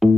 سلام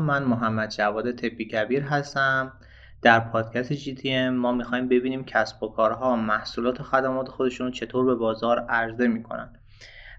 من محمد جواد تپی کبیر هستم. در پادکست GTM ما می‌خوایم ببینیم کسب و کارها محصولات و خدمات خودشون چطور به بازار عرضه می‌کنن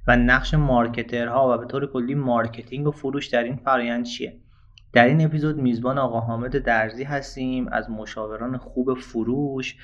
و نقش marketer ها و به طور کلی marketing و فروش در این فرایند چیه. در این اپیزود میزبان آقا حامد درزی هستیم از مشاوران خوب فروش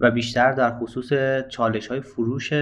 و بیشتر در خصوص چالش های فروش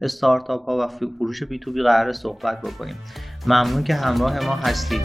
استارتاپ ها و فروش بی تو بی قرار صحبت بکنیم. ممنون که همراه ما هستید.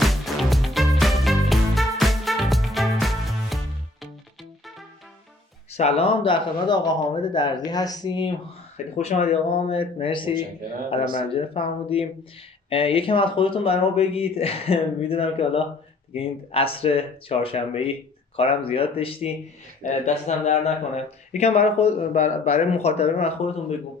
سلام در خدمت آقا حامد درزی هستیم. خیلی خوش آمدید آقا حامد. مرسی. قدم منجر فرمودیم. یکم از خودتون برای ما بگید. می‌دونم که حالا دیگه این عصر چهارشنبه ای کارم زیاد داشتی. دستت هم در نکنه. یکم برای خود برای مخاطبین از خودتون بگو.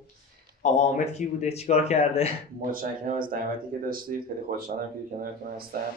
آقا حامد کی بوده؟ چیکار کرده؟ متشکرم از دعوتی که داشتید. خیلی خوشحالم که کنارتون هستم.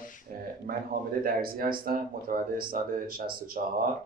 من حامد درزی هستم. متولد سال 64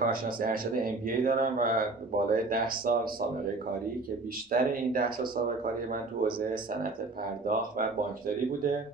کارشناسی ارشد MBA دارم و بالای ده سال سابقه کاری که بیشتر این ده سال سابقه کاری من تو حوزه صنعت پرداخت و بانکداری بوده.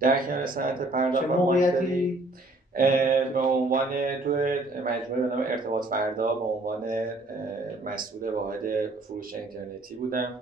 در کنار صنعت پرداخت و بانکداری به عنوان تو مجموعه به نام ارتباط فردا به عنوان مسئول واحد فروش اینترنتی بودم.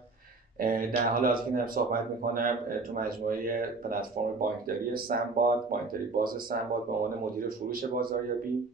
در حال حاضر که صحبت می‌کنم تو مجموعه پلتفرم بانکداری سنباد بانکداری باز سنباد به عنوان مدیر فروش بازاریابی.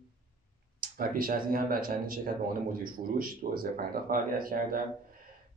و پیش از این هم در چندین شرکت به عنوان مدیر فروش تو حوزه پرداخت فعالیت کردم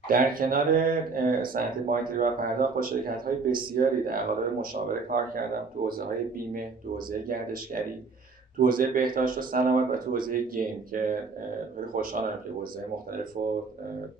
در کنار صنعت بانکداری و پرداخت با شرکت های بسیاری در قالب مشاوره کار کردم. تو حوزه های بیمه تو حوزه گردشگری تو حوزه بهداشت و سلامت و تو حوزه گیم که خیلی خوشحالم که حوزه مختلف رو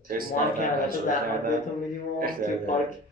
تست کردم پارک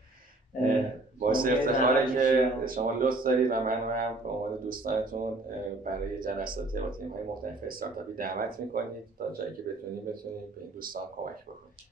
باعث افتخاره که شما لطف دارید و من هم به عنوان دوستانتون برای جلسات با تیم های مختلف استارتاپی دعوت می‌کنید تا جایی که بتونید بتونید به این دوستان کمک بکنید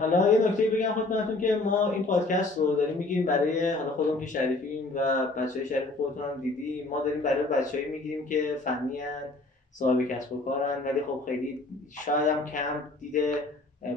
حالا یه نکته بگم خدمتتون که ما این پادکست رو داریم می‌گیریم برای حالا خودمون که شریفیم و بچه های شریف خودتون هم دیدیم ما داریم برای بچه‌ای می‌گیریم که فنی هن صاحب کسب و کارن ولی خب خیلی شاید هم کم دید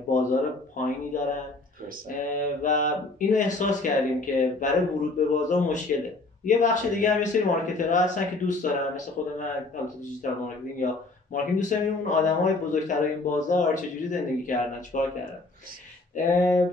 بازار پایینی دارن. و اینو احساس کردیم که برای ورود به بازار مشکله. یه بخش دیگه هم مثل marketer ها هستن که دوست دارن مثل خود من digital marketing یا marketing. دوست داریم اون آدمای بزرگتر این بازار چجوری زندگی کردن چیکار کردن.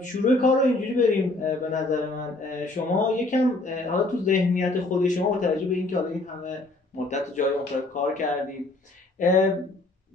شروع کار رو اینجوری بریم به نظر من. شما یکم حالا تو ذهنیت خود شما با توجه به اینکه حالا این همه مدت جای مختلف کار کردیم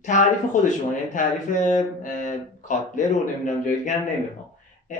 تعریف خود شما یعنی تعریف کاتلر رو نمی‌دونم جای دیگر نمی‌خوام.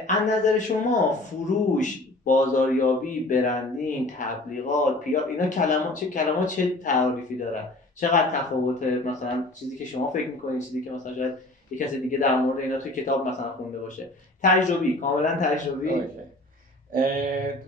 از نظر شما فروش بازاریابی برندینگ تبلیغات پیار اینا کلمات چه کلمات چه تعریفی دارن؟ چقدر تفاوت مثلا چیزی که شما فکر می‌کنید چیزی که مثلا شاید یه کسی دیگه در مورد اینا توی کتاب مثلا خونده باشه. تجربی کاملا تجربی.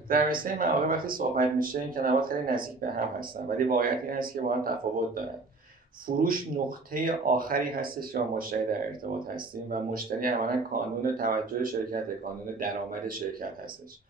در مثل مواقع وقتی صحبت میشه این کلمات خیلی نزدیک به هم هستن ولی واقعیت این است که با هم تفاوت دارن. فروش نقطه آخری هستش که مشتری در ارتباط هستیم و مشتری عملا کانون توجه شرکت کانون درآمد شرکت هستش.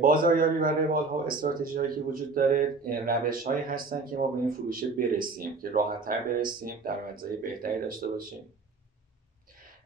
بازاریابی و روال ها استراتژی هایی که وجود داره روش هایی هستن که ما به این فروشه برسیم که راحت تر برسیم درآمدزایی بهتری داشته باشیم.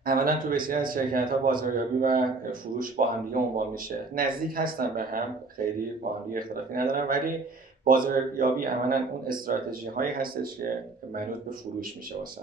اولا تو بسیار از شرکت ها بازاریابی و فروش با هم دیگه عنوان میشه. نزدیک هستن به هم خیلی با هم اختلافی ندارن ولی بازاریابی عملا اون استراتژی هایی هستش که منوط به فروش میشه واسه.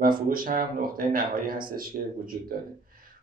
و فروش هم نقطه نهایی هستش که وجود داره.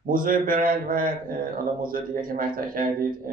موضوع برند و حالا موضوع دیگه که مطرح کردید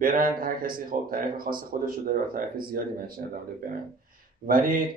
برند هر کسی خب طرف خاص خودش رو داره و طرف زیادی من در برند. ولی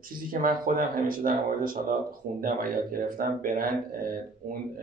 چیزی که من خودم همیشه در موردش حالا خوندم و یاد گرفتم برند اون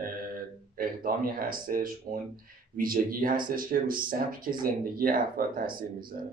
اقدامی هستش اون ویژگی هستش که رو سبک زندگی افراد تاثیر می‌ذاره.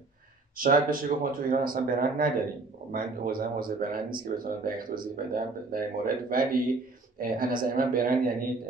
شاید بشه گفت ما تو ایران اصلا برند نداریم. من حوزه حوزه برند نیست که بتونم دقیق توضیح بدم در این مورد ولی از نظر من برند یعنی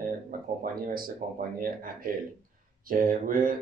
کمپانی مثل کمپانی اپل که روی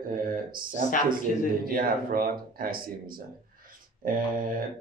سبک زندگی افراد تاثیر می‌زنه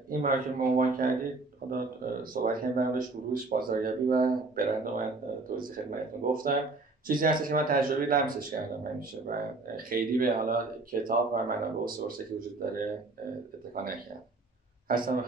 این که به عنوان کردید حالا صحبت کردیم در فروش بازاریابی و برند من توضیح خدمتتون گفتم. چیزی هستش که من تجربه لمسش کردم همیشه و خیلی به حالا کتاب و منابع و سورسی که وجود داره اتکا نکردم هستم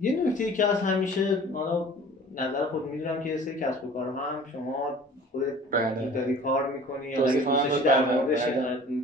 یه نکته که از همیشه حالا نظر خود می‌دونم که سری کسب و کار هم شما خودت بله. داری کار می‌کنی یا اگه دوستشی در موردش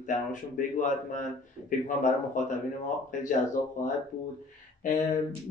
در موردشون بگو حتما. فکر کنم برای مخاطبین ما خیلی جذاب خواهد بود.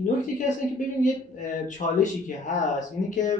نکته که هست که ببین یه چالشی که هست اینی که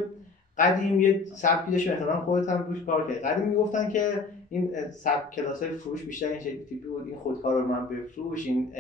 قدیم یه سبکی داشت مثلا خودت هم روش کار کرد قدیم می‌گفتن که این سبک کلاس فروش بیشتر این شکلی تیپی بود. این خودکار رو من بفروش این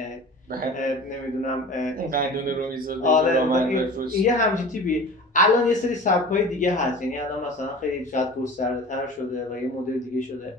نمی‌دونم این قندون رو می‌زد آره این یه همچین تیپی. الان یه سری سبک های دیگه هست. یعنی الان مثلا خیلی شاید گسترده تر شده و یه مدل دیگه شده.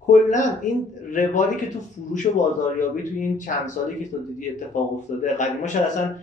کلا این روالی که تو فروش و بازاریابی تو این چند سالی که تو دیدی اتفاق افتاده قدیما شاید اصلا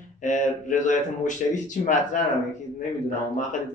رضایت مشتری چی مطرح نمی‌دونم من خیلی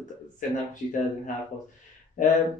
سنم کوچیک‌تر از این حرف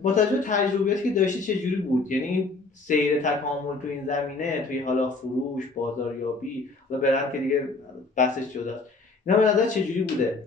با توجه تجربیاتی که داشتی چه جوری بود؟ یعنی سیر تکامل تو این زمینه توی حالا فروش بازاریابی و برند که دیگه بحثش جداست. اینا به نظر چه جوری بوده؟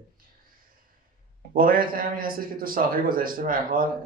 واقعیت همین هستش که تو سالهای گذشته به حال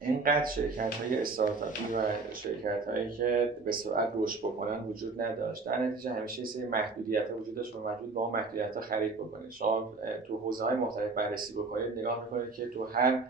اینقدر شرکت های استارتاپی و شرکت هایی که به سرعت رشد بکنن وجود نداشت. در نتیجه همیشه سری محدودیت ها وجود داشت و با اون محدودیت ها خرید بکنید شما تو حوزه های مختلف بررسی بکنید نگاه می‌کنید که تو هر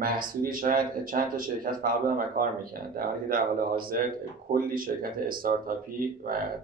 محصولی شاید چند تا شرکت فعال بودن و کار می‌کنن در حالی در حال حاضر کلی شرکت استارتاپی و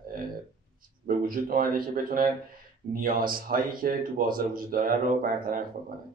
به وجود اومده که بتونن نیازهایی که تو بازار وجود داره رو برطرف بکنن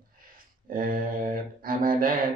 عملا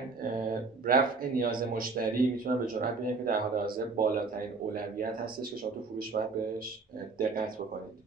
رفع نیاز مشتری می‌تونم به جرات بگم که در حال حاضر بالاترین اولویت هستش که شما تو فروش باید بهش دقت بکنید.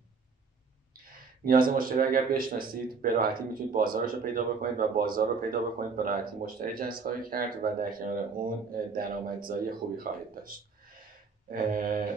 نیاز مشتری اگر بشناسید به راحتی می‌تونید بازارش رو پیدا بکنید و بازار رو پیدا بکنید به راحتی مشتری جذب خواهید کرد و در کنار اون درآمدزایی خوبی خواهید داشت.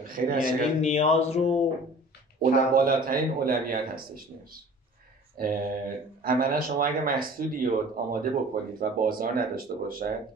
خیلی یعنی نیاز رو بالاترین اولویت هستش نیاز. عملا شما اگر محصولی رو آماده بکنید و بازار نداشته باشد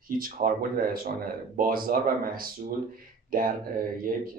هیچ کاربردی درش نداره. بازار و محصول در یک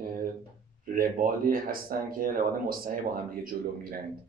ربالی هستن که روال مستقیم با هم دیگه جلو میرند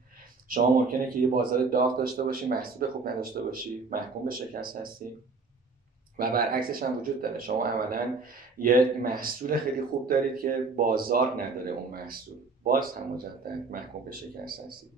شما ممکنه که یه بازار داغ داشته باشی محصول خوب نداشته باشی محکوم به شکست هستی. و برعکسش هم وجود داره. شما عملا یه محصول خیلی خوب دارید که بازار نداره اون محصول. باز هم مجدد محکوم به شکست هستید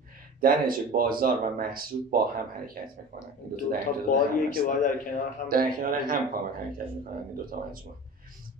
در نتیجه بازار و محصول با هم حرکت می‌کنن. این دو تا بالیه که باید در کنار هم در کنار هم کامل حرکت می‌کنن این دو تا مجموعه.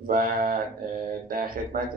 و در خدمت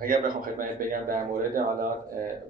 اگر بخوام خدمت بگم در مورد حالا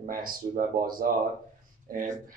محصول و بازار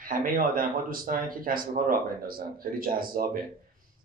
همه آدم ها دوست دارن که کسب کار راه بندازن. خیلی جذابه.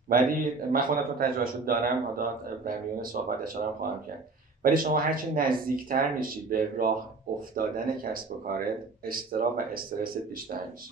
ولی من خودم تجربه شد دارم حالا در میون صحبت اشاره خواهم کرد. ولی شما هرچی نزدیکتر میشی به راه افتادن کسب و کارت استرا و استرست بیشتر میشه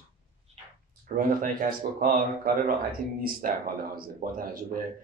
راه انداختن کسب و کار کار راحتی نیست در حال حاضر. با توجه به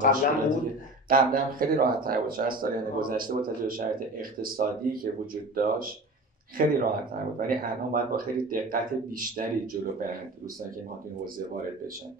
قبلا بود؟ قبلا خیلی راحت تر بود. چند سال گذشته با توجه شرایط اقتصادی که وجود داشت خیلی راحت تر بود. ولی الان باید با خیلی دقت بیشتری جلو برند دوستان که ما این حوزه وارد بشن.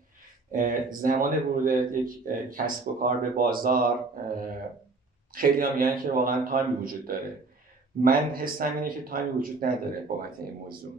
زمان ورود یک کسب و کار به بازار خیلی هم میگن که واقعا time ی وجود داره. من حسم اینه که time ی وجود نداره بابت این موضوع.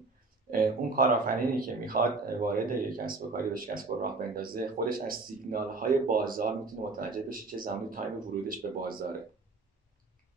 اون کارآفرینی که می‌خواد وارد یک کسب و کاری بشه کسب و راه بندازه خودش از سیگنال های بازار می‌تونه متوجه بشه چه زمانی time ورودش به بازاره.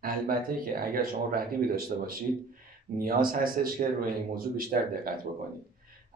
البته که اگر شما رقیبی داشته باشید نیاز هستش که روی این موضوع بیشتر دقت بکنید.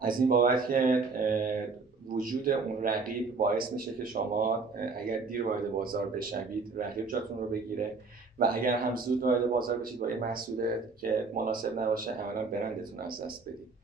از این بابت که وجود اون رقیب باعث میشه که شما اگر دیر وارد بازار بشوید رقیب جاتون رو بگیره و اگر هم زود وارد بازار بشید با این محصول که مناسب نباشه عملا برندتون از دست بدید.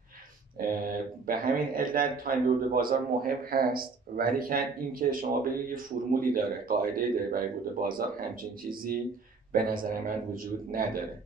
به همین علت تایم ورود بازار مهم هست ولی که اینکه شما بگید یه فرمولی داره قاعده داره برای ورود بازار همچین چیزی به نظر من وجود نداره.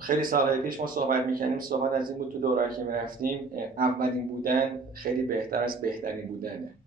خیلی سالهای پیش ما صحبت می‌کنیم صحبت از این بود تو دوره که می‌رفتیم اولین بودن خیلی بهتر از بهترین بودنه.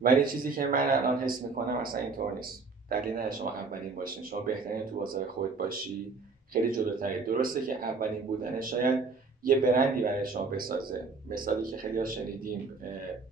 ولی چیزی که من الان حس می‌کنم اصلا اینطور نیست. دلیل نه شما اولین باشین. شما بهترین تو بازار خود باشی. خیلی جلوتری. درسته که اولین بودنه شاید یه برندی برای شما بسازه. مثالی که خیلی ها شنیدیم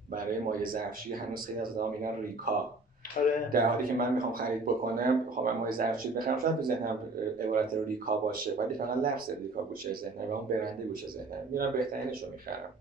برای مایه ظرفشویی هنوز خیلی از آدم میگن ریکا. آره. در حالی که من می‌خوام خرید بکنم من مایه ظرفشویی بخرم شاید تو ذهنم عبارت ریکا باشه ولی فقط لفظ ریکا گوشه ذهنم اون برنده گوشه ذهنم. میرم بهترینش رو می‌خرم.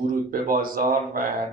ورود به بازار و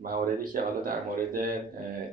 مواردی که حالا در مورد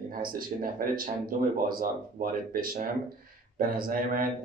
این هستش که نفر چندم بازار وارد بشم به نظر من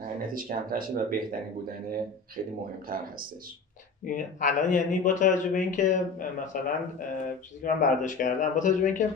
اهمیتش کمتر شد و بهترین بودن خیلی مهمتر هستش. الان یعنی با توجه به اینکه مثلا چیزی که من برداشت کردم با توجه به اینکه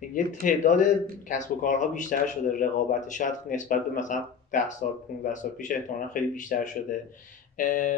یه تعداد کسب و کارها بیشتر شده رقابت شاید نسبت به مثلا 10 سال 15 سال پیش احتمالا خیلی بیشتر شده.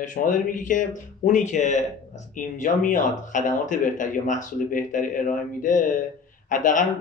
شما داری میگی که اونی که اینجا میاد خدمات بهتری یا محصول بهتری ارائه میده حداقل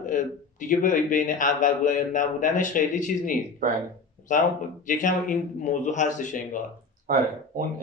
دیگه بین اول بودن یا نبودنش خیلی چیز نیست. بله. مثلا یکم این موضوع هستش انگار. آره اون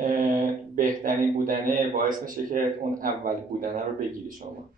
بهترین بودنه باعث میشه که اون اول بودنه رو بگیری شما.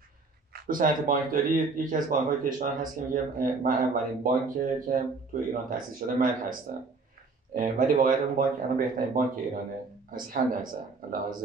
تو صنعت بانکداری یکی از بانک های کشور هست که میگه من اولین بانک که تو ایران تأسیس شده من هستم. ولی واقعا اون بانک الان بهترین بانک ایرانه. از هر نظر لحاظ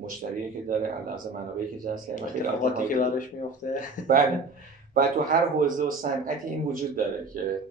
مشتری که داره لحاظ منابعی که جذب کرده اتفاقاتی که براش میفته. بله. و تو هر حوزه و صنعتی این وجود داره که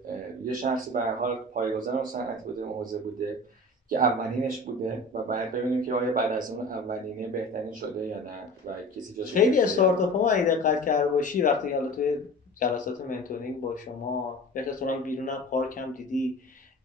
یه شخصی به هر حال پایه‌گذار صنعت بوده حوزه بوده. که اولینش بوده و بعد ببینیم که آیا بعد از اون اولینه بهترین شده یا نه و کسی جاش خیلی استارتاپ ها اگه دقت کرده باشی وقتی حالا توی جلسات منتورینگ با شما یا بیرونم پارک هم دیدی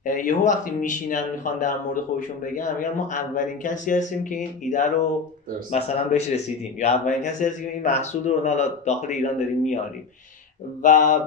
یهو وقتی میشینن می‌خوان در مورد خودشون بگم یا ما اولین کسی هستیم که این ایده رو درست. مثلا بهش رسیدیم یا اولین کسی هستیم که این محصول رو داخل ایران داریم میاریم. و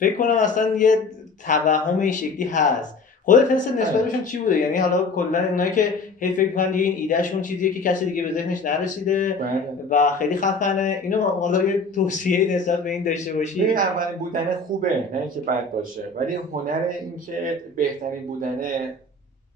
فکر کنم اصلا یه توهم این شکلی هست. حس نسبتشون آره. چی بوده؟ یعنی حالا کلا اونایی که هی فکر می‌کنن این ایدهشون چیزیه که کسی دیگه به ذهنش نرسیده بله. و خیلی خفنه. اینو حالا یه توصیه نسبت به این داشته باشی. این اولین بودن خوبه نه اینکه بد باشه. ولی هنر اینکه بهترین بودنه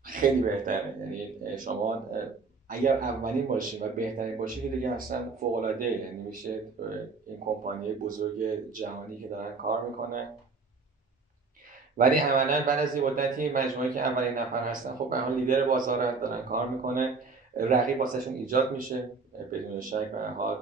خیلی بهتره. یعنی شما اگر اولین باشی و بهترین باشی که دیگه اصلا فوق العاده یعنی میشه این کمپانی بزرگ جهانی که دارن کار می‌کنن ولی عملا بعد از یه مدتی مجموعه که اولین نفر هستن خب به لیدر بازار دارن کار می‌کنن رقیب واسهشون ایجاد میشه بدون شک به حال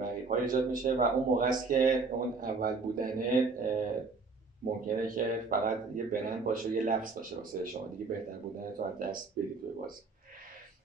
رقیب های ایجاد میشه و اون موقع است که اون اول بودنه ممکنه که فقط یه برند باشه یه لفظ باشه واسه شما. دیگه بهتر بودن تو از دست بدید توی بازی.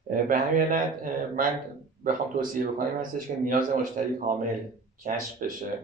به همین علت من بخوام توصیه بکنم هستش که نیاز مشتری کامل کشف بشه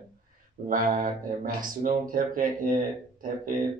و محصول اون طبق طبق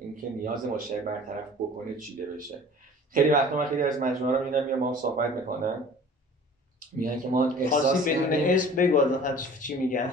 اینکه نیاز مشتری برطرف بکنه چیده بشه. خیلی وقتا من خیلی از مجموعه رو میدم یا ما صحبت می‌کنم میگن که ما احساس بدون اسم بگو چی میگن.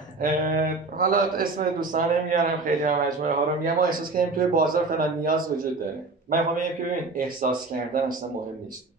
حالا اسم دوستان نمیارم خیلی هم مجموعه ها رو میگم. ما احساس کردیم توی بازار فلان نیاز وجود داره. من می‌خوام که ببین احساس کردن اصلا مهم نیست.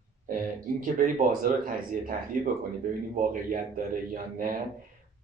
اینکه بری بازار رو تجزیه تحلیل بکنی ببینی واقعیت داره یا نه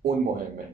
اون مهمه.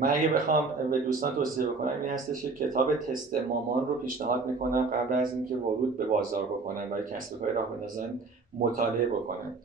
من اگه بخوام به دوستان توصیه بکنم این هستش که کتاب تست مامان رو پیشنهاد می‌کنم قبل از اینکه ورود به بازار بکنن و کسب کاری راه بندازن مطالعه بکنن.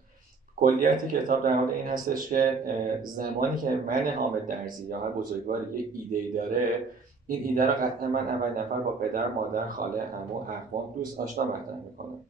کلیت کتاب در مورد این هستش که زمانی که من حامد درزی یا هر بزرگواری یه ایده داره این ایده رو قطعا من اول نفر با پدر مادر خاله عمو اقوام دوست آشنا مطرح می‌کنم.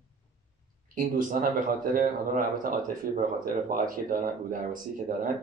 این دوستان هم به خاطر حالا روابط عاطفی به خاطر رفاقتی که دارن رو که دارن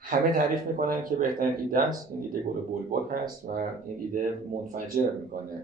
همه تعریف می‌کنن که بهترین ایده است. این ایده گل بلبل هست و این ایده منفجر می‌کنه.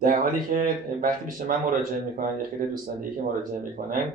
در حالی که وقتی بیشتر من مراجعه می‌کنن یا خیلی دوستان دیگه که مراجعه می‌کنن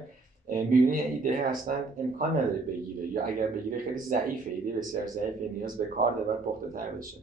می‌بینی ایده اصلا امکان نداره بگیره یا اگر بگیره خیلی ضعیفه. ایده بسیار ضعیفه نیاز به کار داره پخته تر بشه.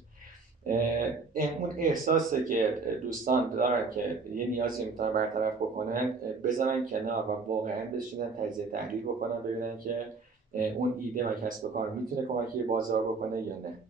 اون احساسه که دوستان دارن که یه نیازی می‌تونن برطرف بکنن بزنن کنار و واقعا بشینن تجزیه تحلیل بکنن ببینن که اون ایده و کسب کار می‌تونه کمکی بازار بکنه یا نه؟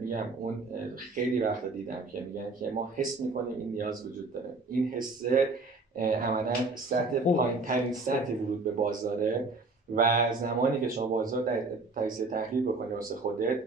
میگم اون خیلی وقت دیدم که میگن که ما حس می‌کنیم این نیاز وجود داره. این حسه عملا سطح پایین ترین سطح ورود به بازاره و زمانی که شما بازار در تجزیه تحلیل بکنی واسه خودت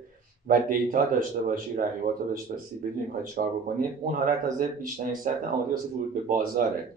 و دیتا داشته باشی رقیبات رو بشناسی بدونی می‌خوای چیکار بکنی اون حالت تازه بیشترین سطح آماده واسه ورود به بازاره.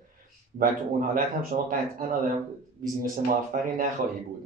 و تو اون حالت هم شما قطعا آدم بیزینس موفقی نخواهی بود.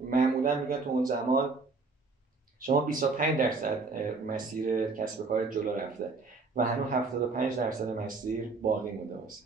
معمولا میگن تو اون زمان شما 25 درصد مسیر کسب کار جلو رفته و هنوز 75 درصد مسیر باقی مونده واسه.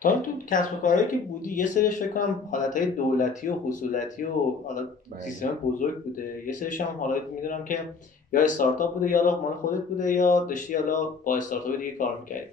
تا تو کسب و کارهایی که بودی یه سریش فکر کنم حالتهای دولتی و خصوصیتی و حالا بله. سیستم بزرگ بوده. یه سریش هم حالا می‌دونم که یا استارتاپ بوده یا مال خودت بوده یا داشتی حالا با استارتاپ دیگه کار می‌کردی.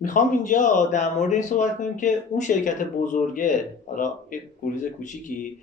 می‌خوام اینجا در مورد این صحبت کنیم که اون شرکت بزرگه حالا یک گریز کوچیکی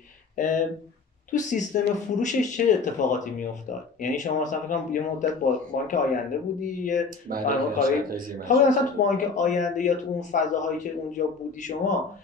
تو سیستم فروشش چه اتفاقاتی میافتاد؟ یعنی شما مثلا فکر یه مدت با بانک آینده بودی یه کاری خیلی خب مثلا تو بانک آینده یا تو اون فضاهایی که اونجا بودی شما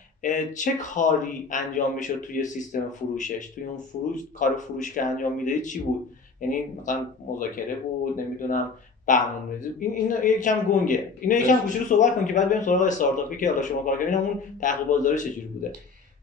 چه کاری انجام می‌شد توی سیستم فروشش؟ توی اون فروش کار فروش که انجام می‌دهید چی بود؟ یعنی مثلا مذاکره بود نمی‌دونم برنامه‌ریزی این این یکم گنگه. اینا یکم کوچولو صحبت کن که بعد بریم سراغ استارتاپی که حالا شما کار کردین. اون تحقیق بازاری چجوری بوده؟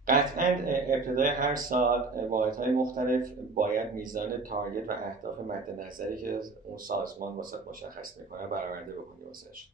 قطعا ابتدای هر سال واحدهای مختلف باید میزان تارگت و اهداف مد نظری که اون سازمان واسه مشخص می‌کنه برآورده بکنی واسش.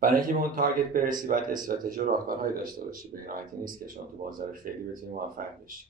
برای اینکه به اون تارگت برسی باید استراتژی و راهکارهایی داشته باشی. به راحتی نیست که شما تو بازار فعلی بتونی موفق بشی.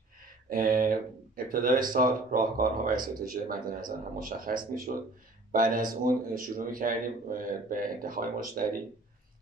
ابتدای سال راهکارها و استراتژی مد نظر هم مشخص می‌شد. بعد از اون شروع می‌کردیم به انتخاب مشتری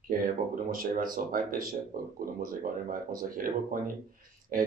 که با کدوم مشتری باید صحبت بشه با کدوم بزرگوار باید مذاکره بکنیم.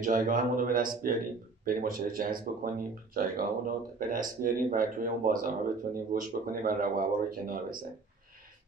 جایگاهمون رو به دست بیاریم بریم مشتری جذب بکنیم جایگاهمون رو به دست بیاریم و توی اون بازارها بتونیم رشد بکنیم و رقابا رو کنار بزنیم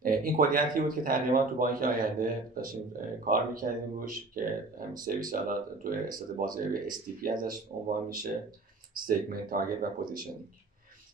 این کلیتی بود که تقریبا تو بانک آینده داشتیم کار می‌کردیم روش که همین سرویس حالا تو استاد بازاریابی STP ازش عنوان میشه segment target و positioning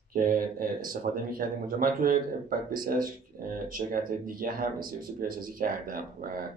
که استفاده می‌کردیم اونجا. من توی بسیار شرکت دیگه هم این سرویس پیاده‌سازی کردم و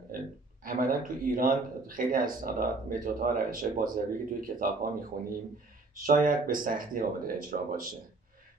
عملا تو ایران خیلی از متدها روش بازاریابی که توی کتاب ها می‌خونیم شاید به سختی قابل اجرا باشه.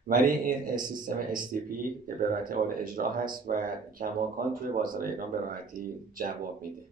ولی این سیستم STP به راحتی قابل اجرا هست و کماکان توی بازار ایران به راحتی جواب میده.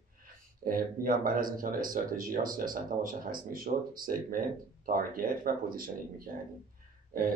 میام بعد از اینکه استراتژی ها سیاست ها مشخص می‌شد segment target و positioning می‌کردیم.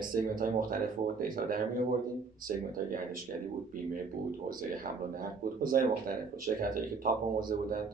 segment های مختلف رو data در می آوردیم. segment های گردشگری بود بیمه بود حوزه حمل و نقل بود حوزه مختلف بود. شرکت هایی که top حوزه بودن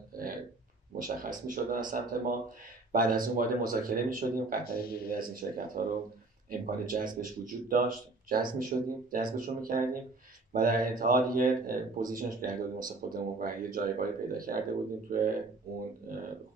مشخص می شدن از سمت ما. بعد از اون وارد مذاکره می شدیم. قطعا از این شرکت ها رو امکان جذبش وجود داشت. جذب می شدیم. جذبش رو می کردیم. و در انتها دیگه position ش کردیم واسه خودمون و یه جایگاهی پیدا کرده بودیم توی اون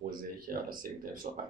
حوزه‌ای که حالا صحبت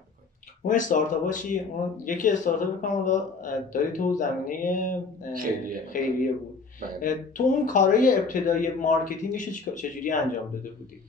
اون استارتاپ چی؟ اون یکی استارتاپ بکنم حالا داری تو زمینه خیریه. خیریه بود. بله. تو اون کارهای ابتدایی marketing ش چجوری انجام داده بودی؟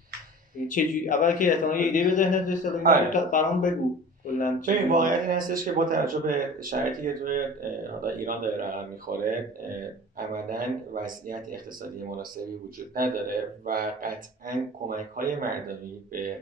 چجوری اول که احتمال ایده به ذهنت رسید. برام بگو. کلا ببین واقعیت این هستش که با توجه به شرایطی که توی ایران داره رقم می‌خوره عملا وضعیت اقتصادی مناسبی وجود نداره و قطعا کمک های مردمی به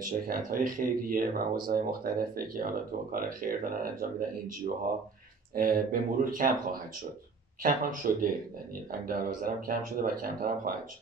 شرکت های خیریه و حوزه مختلفه که حالا تو کار خیر دارن انجام میدن انجیو ها به مرور کم خواهد شد. کم هم شده یعنی هم کم شده و کمتر هم خواهد شد.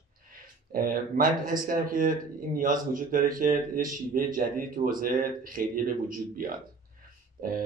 من حس کردم که این نیاز وجود داره که یه شیوه جدید تو حوزه خیریه به وجود بیاد.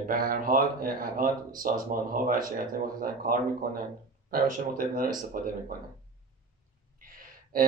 به هر حال الان سازمان ها و شرکت های کار می‌کنن برای مختلف استفاده می‌کنن.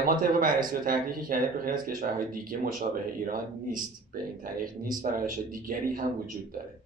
ما طبق بررسی و تحقیقی کردیم تو خیلی از کشورهای دیگه مشابه ایران نیست. به این طریق نیست و روش دیگری هم وجود داره.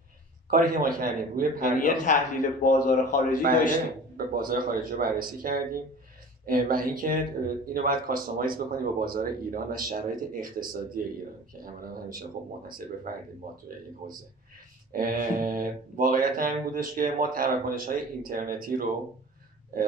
کاری که ما کردیم روی یه تحلیل بازار خارجی بله، داشتیم. به بازار خارجی رو بررسی کردیم. و اینکه اینو باید کاستومایز بکنیم با بازار ایران و شرایط اقتصادی ایران که عملا همیشه خب منحصر به فرد ما توی این حوزه. واقعیت این بودش که ما تراکنش های اینترنتی رو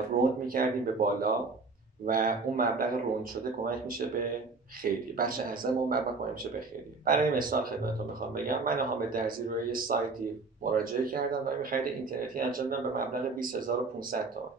روند می‌کردیم به بالا. و اون مبلغ روند شده کمک میشه به خیلی بخش اعظم اون مبلغ کمک میشه به خیلی برای مثال خدمتتون می‌خوام بگم من حامد درزی روی یه سایتی مراجعه کردم و خرید اینترنتی انجام دادم به مبلغ 20500 تومان.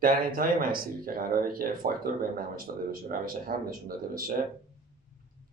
در انتهای مسیری که قراره که فاکتور به نمایش داده بشه روش هم نشون داده بشه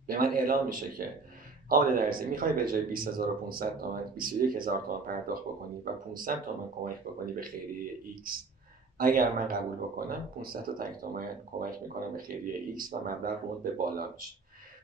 به من اعلام میشه که حامد درزی می‌خوای به جای 20500 تومان 21000 تومان پرداخت بکنی و 500 تومان کمک بکنی به خیریه X اگر من قبول بکنم 500 تا تک تومن کمک می‌کنم به خیریه X و مبلغ روند به بالا میشه.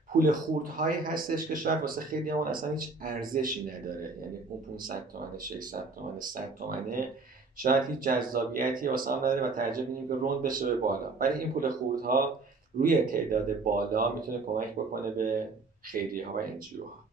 پول خردهایی هستش که شاید واسه خیلی همون اصلا هیچ ارزشی نداره. یعنی اون 500 تومن 600 تومن 100 تومنه شاید هیچ جذابیتی واسه نداره و ترجیح میدیم که روند بشه به بالا. ولی این پول خردها روی تعداد بالا می‌تونه کمک بکنه به خیریه ها و NGO ها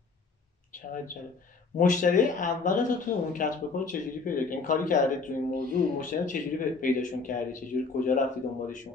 چقدر مشتری اول تو توی اون کسب و کار چجوری پیدا کردی؟ کاری کرده توی این موضوع مشتری چجوری پیداشون کردی؟ چجوری کجا رفتی دنبالشون؟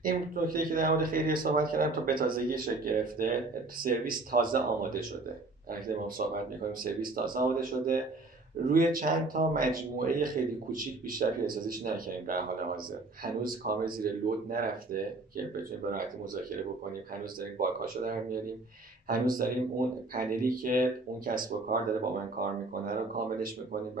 این نکته که در مورد خیلی صحبت کردم تا به تازگی شکل گرفته. سرویس تازه آماده شده. اگه ما صحبت می‌کنیم سرویس تازه آماده شده. روی چند تا مجموعه خیلی کوچیک بیشتر پیاده‌سازیش نکردیم در حال حاضر. هنوز کامل زیر load نرفته که بتونیم به راحتی مذاکره بکنیم. هنوز داریم باگاشو در میاریم. هنوز داریم اون پنلی که اون کسب و کار داره با من کار می‌کنه رو کاملش می‌کنیم و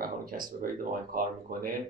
اون کسب و کاری با من کار می‌کنه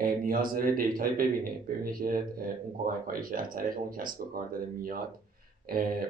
نیاز داره دیتای ببینه ببینه که اون کمک هایی که از طریق اون کسب و کار داره میاد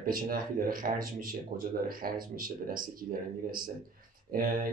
به چه نحوی داره خرج میشه کجا داره خرج میشه به دست کی داره می‌رسه.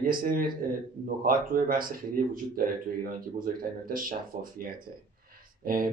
یه سری نکات روی بحث خیلی وجود داره تو ایران که بزرگترین نکته شفافیته.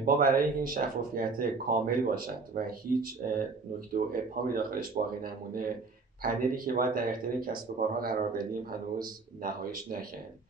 با برای این شفافیت کامل باشد و هیچ نکته و ابهامی داخلش باقی نمونه پنلی که باید در اختیار کسب و کارها قرار بدیم هنوز نهاییش نکردیم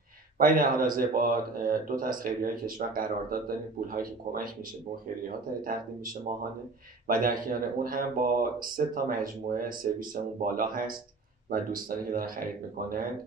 و در حال حاضر با دو تا از خیریه های کشور قرارداد داریم. پول هایی که کمک میشه به خیریه ها تقدیم میشه ماهانه. و در کنار اون هم با سه تا مجموعه سرویسمون بالا هست و دوستانی که دارن خرید می‌کنن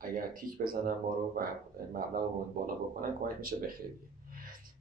اگر تیک بزنن ما رو و مبلغ بالا بکنن کمک میشه به خیریه.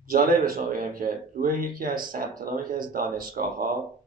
جالب شما بگم که روی یکی از ثبت نام یکی از دانشگاه ها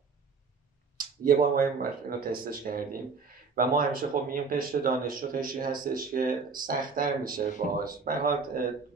یه بار ما اینو تستش کردیم و ما همیشه خب میگیم قشر دانشجو قشری هستش که سختتر میشه باش به حال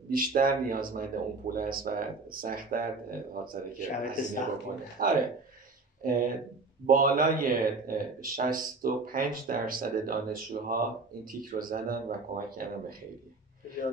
بیشتر نیازمند اون پول است و سختتر حاضره که هزینه بکنه. آره. بالای 65 درصد دانشجوها این تیک رو زدن و کمک کردن به خیلی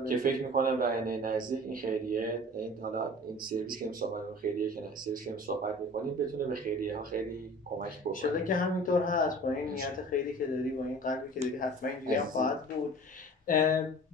که فکر می‌کنم به آینده نزدیک این خیریه این حالا این سرویس که صحبت خیریه که نه سرویس که صحبت می‌کنیم بتونه به خیریه ها خیلی کمک بکنه. شده که همینطور هست با این نیت خیلی که داری با این قلبی که داری حتما اینجوری هم خواهد بود.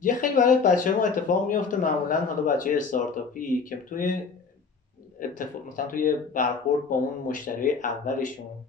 یه خیلی برای بچه ما اتفاق میفته معمولا حالا بچه استارتاپی که توی اتفاق مثلا توی برخورد با اون مشتری اولشون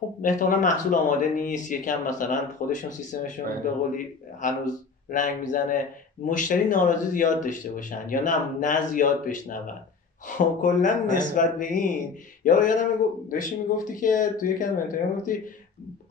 خب احتمالا محصول آماده نیست یکم مثلا خودشون سیستمشون به قولی هنوز رنگ می‌زنه مشتری ناراضی زیاد داشته باشن یا نه نه زیاد بشنون خب کلا بله. نسبت به این یا یادم داشتی می‌گفتی که توی یکی از منتوری گفتی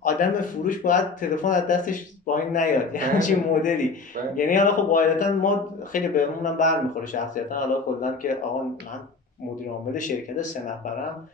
آدم فروش باید تلفن از دستش با این نیاد یعنی بله. چی مدلی بله. یعنی حالا خب قاعدتا ما خیلی بهمونم برمیخوره شخصیتا حالا کلا که آقا من مدیر عامل شرکت سه نفرم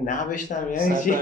نوشتم یعنی چی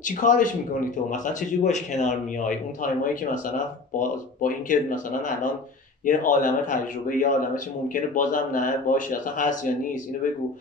چی کارش می‌کنی تو؟ مثلا چجوری باش کنار میای؟ اون تایمایی که مثلا با, با اینکه مثلا الان یه عالمه تجربه یا عالمه چه ممکنه بازم نه باشه اصلا هست یا نیست اینو بگو.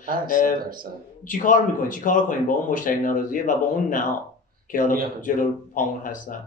چی کار می‌کنی؟ چی کار کنیم با اون مشتری ناراضیه و با اون نه که حالا جلو پامون هستن؟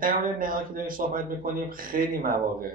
در مورد نها که داریم صحبت می‌کنیم خیلی مواقع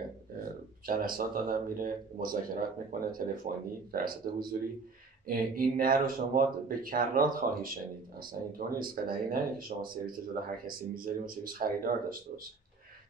جلسات آدم میره مذاکرات می‌کنه تلفنی در حضوری. این نه رو شما به کرات خواهی شنید. اصلا اینطور نیست. قدری نه که شما سرویس جلو هر کسی می‌ذاری اون سرویس خریدار داشته باشه.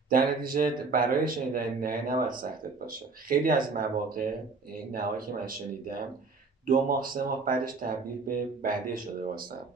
در نتیجه برای شنیدن نه نباید سختت باشه. خیلی از مواقع این نهایی که من شنیدم دو ماه سه ماه بعدش تبدیل به بعده شده واسم.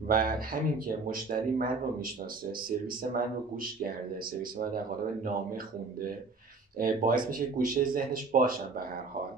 و همین که مشتری من رو می‌شناسه سرویس من رو گوش کرده سرویس من در قالب نامه خونده باعث میشه گوشه ذهنش باشم به هر حال.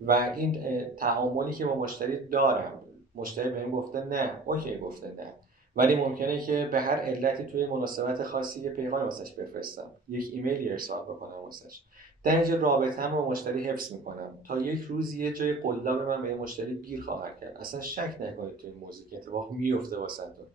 و این تعاملی که با مشتری دارم. مشتری به این گفته نه. اوکی گفته نه. ولی ممکنه که به هر علتی توی مناسبت خاصی یه پیغام واسش بفرستم. یک ایمیلی ارسال بکنم واسش. در اینجا رابطه هم با مشتری حفظ می‌کنم. تا یک روز یه جای قلاب من به مشتری گیر خواهد کرد. اصلا شک نکنید تو این موضوع که اتفاق میفته واسهتون.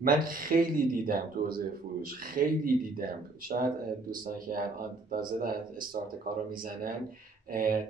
من خیلی دیدم تو حوزه فروش خیلی دیدم. شاید دوستانی که الان تازه در استارت کار رو می‌زنن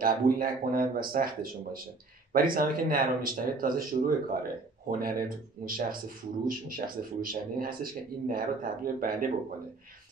قبول نکنن و سختشون باشه. ولی زمانی که نرو تازه شروع کاره. هنر اون شخص فروش اون شخص فروشنده این هستش که این نه رو تبدیل بله بکنه.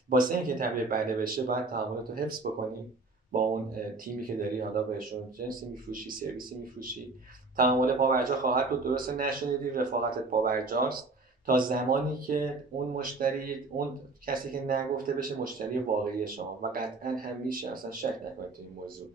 واسه اینکه تبدیل بله بشه باید تعاملات رو حفظ بکنی. با اون تیمی که داری حالا بهشون جنسی میفروشی سرویسی میفروشی. تعامل پاورجا خواهد بود. درست نشنیدی رفاقتت پاورجاست. تا زمانی که اون مشتری اون کسی که نگفته بشه مشتری واقعی شما. و قطعا هم میشه. اصلا شک نکنید تو این موضوع.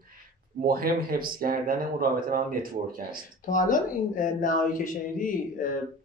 مهم حفظ کردن اون رابطه با اون network است. تا الان این نه‌هایی که شنیدی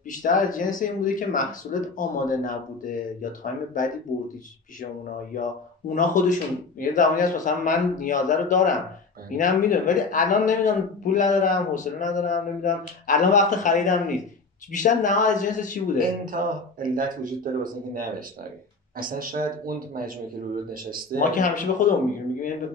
بیشتر از جنس این بوده که محصولت آماده نبوده یا time بدی بردی پیش اونا یا اونا خودشون. یه زمانی هست مثلا من نیازه رو دارم. بله. اینم می‌دونم. ولی الان نمی‌دونم پول ندارم حوصله ندارم نمی‌دونم. الان وقت خریدم نیست. بیشتر نه از جنس چی بوده؟ چند تا علت وجود داره واسه اینکه نه بشنوی اصلا شاید اون مجموعه که روبروی نشسته ما که همیشه به خودمون میگیم میگیم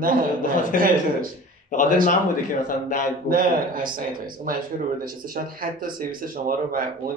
نه به خاطر من بوده که مثلا نه نه اصلا نیست. اون مجموعه روبروی نشسته شاید حتی سرویس شما رو و اون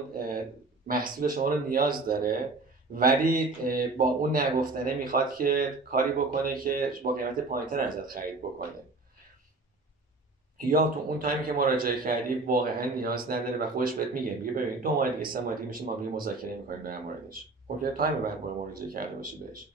محصول شما رو نیاز داره ولی با اون نه گفتنه می‌خواد که کاری بکنه که با قیمت پایینتر ازت خرید بکنه. یا تو اون time ی که مراجعه کردی واقعا نیاز نداره و خودش بهت میگه. میگه ببین ماه دیگه سه ماه دیگه میشه ما مذاکره می‌کنیم در موردش ممکنه time بد مراجعه کرده باشی بهش.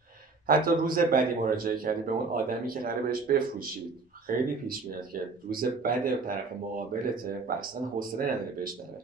حتی روز بعدی مراجعه کردی به اون آدمی که قراره بهش بفروشی. خیلی پیش میاد که روز بعد طرف مقابلته و اصلا حوصله نداره بشنوه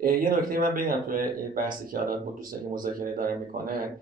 یه نکته من بگم تو این بحثی که الان با دوستانی که مذاکره دارن می‌کنن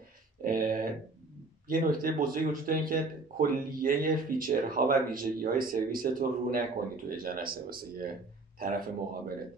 یه نکته بزرگی وجود داره که کلیه فیچرها و ویژگی های سرویس تو رو نکنی توی جلسه واسه یه طرف مقابلت.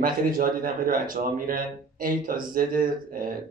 من خیلی جا دیدم خیلی بچه ها میرن ای تا زد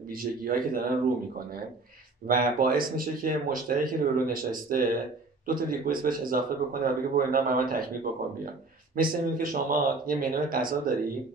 ویژگی هایی که دارن رو می‌کنن و باعث میشه که مشتری که رو رو نشسته دو تا ریکوست بهش اضافه بکنه و بگه برو اینا من تکمیل بکن بیا. مثل اینه که شما یه منوی غذا داری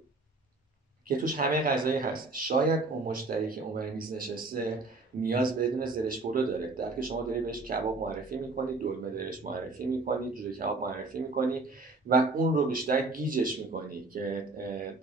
که توش همه غذایی هست. شاید اون مشتری که اون میز نشسته نیاز بدون زرش برو داره. در که شما داری بهش کباب معرفی می‌کنی دلمه دارش معرفی می‌کنی جوجه کباب معرفی می‌کنی و اون رو بیشتر گیجش می‌کنی که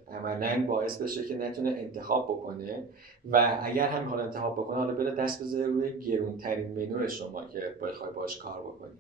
عملا باعث بشه که نتونه انتخاب بکنه و اگر هم می‌خواد انتخاب بکنه حالا بره دست بذاره روی گرونترین منو شما که بخوای باش کار بکنی.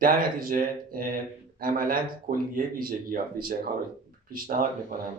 در نتیجه عملا کلیه ویژگی ها feature ها رو پیشنهاد می‌کنم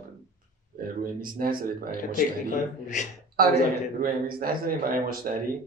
روی میز نذارید برای مشتری. آره. روی میز نذاریم برای مشتری.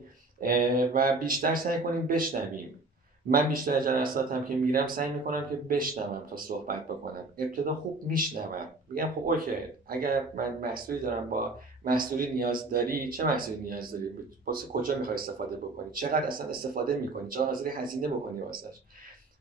و بیشتر سعی کنیم بشنویم. من بیشتر جلساتم که میرم سعی می‌کنم که بشنوم تا صحبت بکنم. ابتدا خوب میشنوم. میگم خب okay اگر من محصولی دارم یا محصولی نیاز داری چه محصولی نیاز داری؟ واسه کجا می‌خوای استفاده بکنی؟ چقدر اصلا استفاده می‌کنی؟ چقدر حاضری هزینه بکنی واسش؟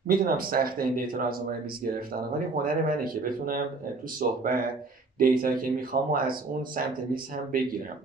می‌دونم سخت این data رو از اون میز گرفتن ولی هنر منه که بتونم تو صحبت data که می‌خوام و از اون سمت میز هم بگیرم.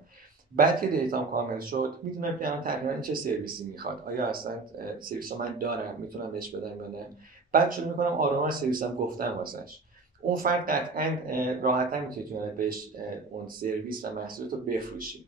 بعد که data م کامل شد می‌تونم که الان تقریبا چه سرویسی می‌خواد. آیا اصلا سرویس من دارم می‌تونم بهش بدم یا نه؟ بعد شروع می‌کنم آرام سرویسم گفتم واسش. اون فرد قطعا راحتا می‌تونه بهش اون سرویس و محصولات رو بفروشی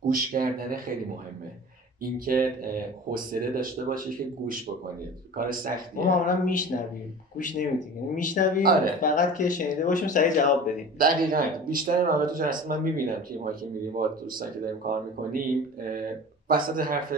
گوش کردن خیلی مهمه. اینکه حوصله داشته باشید که گوش بکنید کار سختیه. ما معمولا میشنویم. گوش نمیدیم. یعنی میشنویم آره. فقط که شنیده باشیم سریع جواب بدیم. دقیقاً. بیشتر تو جلسه من می‌بینم که ما که میریم با دوستان که داریم کار می‌کنیم وسط حرف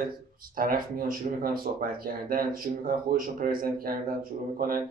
طرف میان شروع می‌کنن صحبت کردن شروع می‌کنن خودشون پرزنت کردن شروع می‌کنن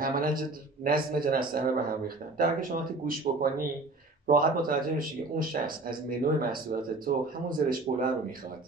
عملا نظم جلسه رو به هم ریختن. در شما گوش بکنی راحت متوجه میشی که اون شخص از منوی محصولات تو همون زرش رو می‌خواد.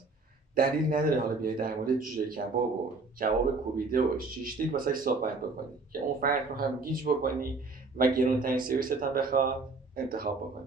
دلیل نداره حالا بیای در مورد جوجه کباب و کباب کوبیده و شیشتیک واسه صحبت بکنی. که اون فرد رو هم گیج بکنی و گرونترین سرویست هم بخواد انتخاب بکنه.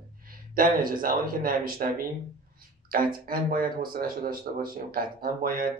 در نتیجه زمانی که نه میشنویم قطعا باید حوصلهش رو داشته باشیم. قطعا باید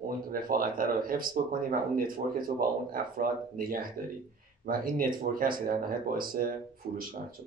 اون رفاقت رو حفظ بکنی و اون network رو با اون افراد نگه داری. و این network هست که در نهایت باعث فروش خواهد شد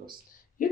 یه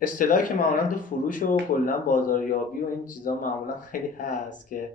اصطلاحی که معمولا تو فروش و کلا بازاریابی و این چیزا معمولا خیلی هست که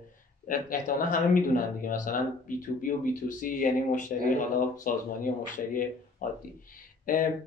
احتمالا همه می‌دونن دیگه. مثلا بی تو بی و بی تو سی یعنی مشتری حالا سازمانی و مشتری عادی.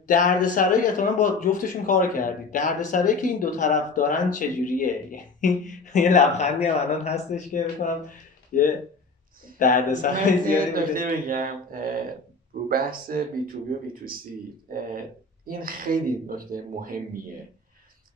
دردسرایی احتمالا با جفتشون کار کردید دردسرایی که این دو طرف دارن چجوریه؟ یعنی یه لبخندی هم الان هستش که بکنم یه دردسر زیادی بگم رو بحث بی تو بی و B2C این خیلی نکته مهمیه.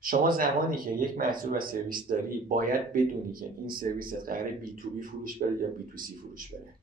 شما زمانی که یک محصول و سرویس داری باید بدونی که این سرویس قراره B2B فروش بره یا B2C فروش بره.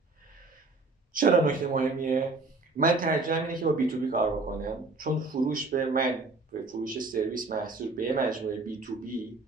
چرا نکته مهمیه؟ من ترجیح اینه که با B2B کار بکنم. چون فروش به من به فروش سرویس محصول به مجموعه B2B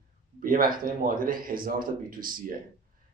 به یه معادل هزار تا B2C ه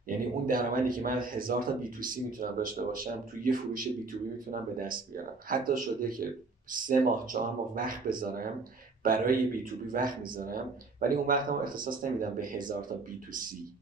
یعنی اون درآمدی که من هزار تا B2C می‌تونم داشته باشم تو یه فروش B2B می‌تونم به دست بیارم. حتی شده که سه ماه چهار ماه وقت بذارم برای B2B وقت می‌ذارم ولی اون وقت هم اختصاص نمیدم به هزار تا B2C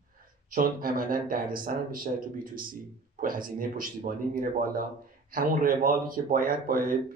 چون عملا دردسرم بیشتر تو بی تو سی هزینه پشتیبانی میره بالا. همون روالی که باید باید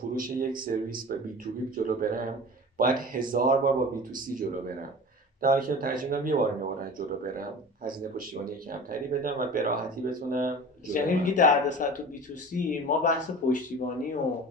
فروش یک سرویس به بی تو بی جلو برم باید هزار بار با بی تو سی جلو برم. در حالی که ترجیح میدم یه بار میبارن جلو برم هزینه پشتیبانی کمتری بدم و به راحتی بتونم یعنی میگی دردسر تو بی تو سی ما بحث پشتیبانی و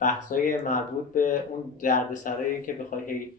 بحثای مربوط به اون دردسرایی که بخوای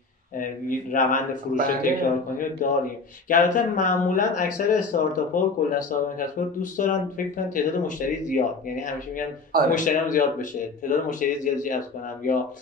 روند فروش رو بله. تکرار کنی رو داریم. البته معمولا اکثر استارتاپ ها و کلا صاحبان کسب دوست دارن فکر کنن تعداد مشتری زیاد. یعنی همیشه میگن آره. مشتری زیاد بشه. تعداد مشتری زیاد جذب کنم؟ یا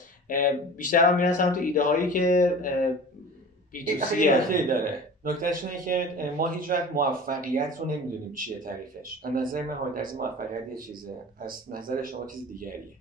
بیشتر هم میرن سمت ایده هایی که بی تو سی داره نکتهش اینه که ما هیچ وقت موفقیت رو نمی‌دونیم چیه تعریفش. از نظر من از موفقیت یه چیزه. از نظر شما چیز دیگریه.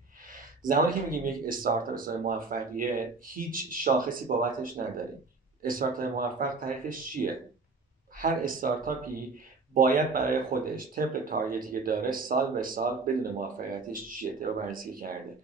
زمانی که میگیم یک استارتاپ موفقیه هیچ شاخصی بابتش نداریم. استارتاپ موفق تعریفش چیه؟ هر استارتاپی باید برای خودش طبق تارگتی که داره سال به سال بدون موفقیتش چیه؟ رو بررسی کرده.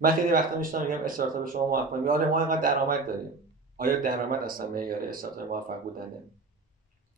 من خیلی وقتا میشتم میگم استارتاپ شما موفق میگه آره ما اینقدر درآمد داریم. آیا درآمد اصلا معیار استارتاپ موفق بودنه؟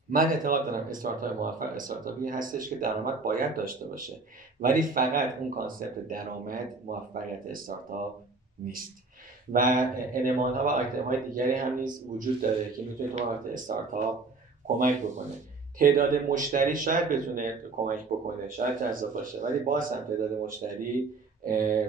من اعتقاد دارم استارتاپ موفق استارتاپی هستش که درآمد باید داشته باشه. ولی فقط اون concept درآمد موفقیت استارتاپ نیست. و المان ها و آیتم های دیگری هم نیز وجود داره که می‌تونه تو استارتاپ کمک بکنه. تعداد مشتری شاید بتونه کمک بکنه شاید جذاب باشه ولی باز هم تعداد مشتری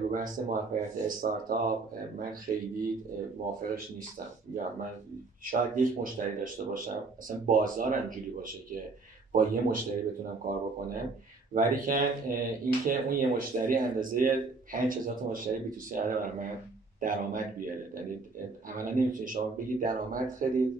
رو بحث موفقیت استارتاپ من خیلی موافقش نیستم. یا من شاید یک مشتری داشته باشم اصلا بازارم جوری باشه که با یه مشتری بتونم کار بکنم. ولی که اینکه اون یه مشتری اندازه 5000 تا مشتری بی تو سی قرار من درآمد بیاره. یعنی عملا نمی‌تونی شما بگی درآمد خیلی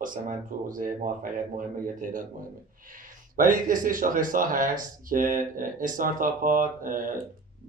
واسه من تو حوزه موفقیت مهمه یا تعداد مهمه. ولی یه سری شاخص ها هست که استارتاپ ها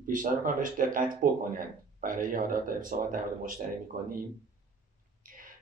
بیشتر می‌کنم بهش دقت بکنن. برای حالا صحبت در مشتری می‌کنیم.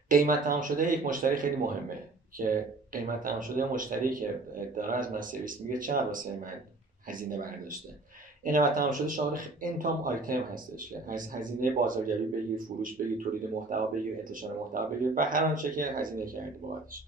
قیمت تمام شده یک مشتری خیلی مهمه که قیمت تمام شده مشتری که داره از من سرویس میگه چقدر واسه من هزینه برداشته. این قیمت تمام شده شامل انتام آیتم هستش که از هزینه بازارگری بگیر فروش بگیر تولید محتوا بگیر انتشار محتوا بگیر و هر آنچه که هزینه کردی بابتش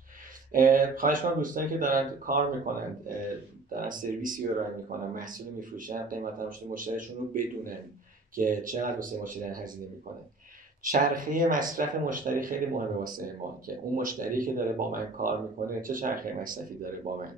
خواهش کنم دوستانی که دارن کار می‌کنن دارن سرویسی رو ارائه می‌کنن محصول میفروشن قیمت تمام مشتریشون رو بدونن که چقدر واسه مشتری هزینه می‌کنن. چرخه مصرف مشتری خیلی مهمه واسه ما که اون مشتری که داره با من کار می‌کنه چه چرخه مصرفی داره با من؟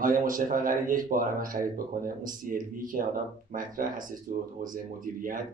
آیا مشتری فقط یک بار من خرید بکنه؟ اون CLV که حالا مطرح هست تو حوزه مدیریت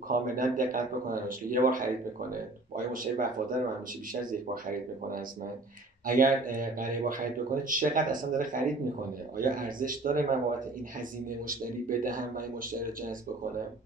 کاملا دقت بکنن یه بار خرید می‌کنه آیا مشتری وفادار من میشه بیشتر از یک بار خرید می‌کنه از من. اگر قراره با خرید بکنه چقدر اصلا داره خرید می‌کنه؟ آیا ارزش داره من بابت این هزینه مشتری بدهم و این مشتری رو جذب بکنم؟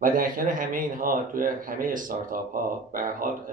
و در کنار همه اینها توی همه استارتاپ ها به حال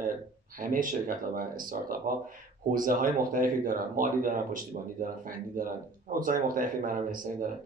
همه شرکت ها و استارتاپ ها حوزه های مختلفی دارن. مالی دارن پشتیبانی دارن فنی دارن. حوزه های مختلفی منابع دارن.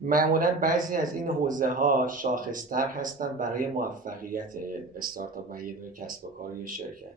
معمولا بعضی از این حوزه ها شاخصتر هستن برای موفقیت استارتاپ و یه کسب و کار یا شرکت.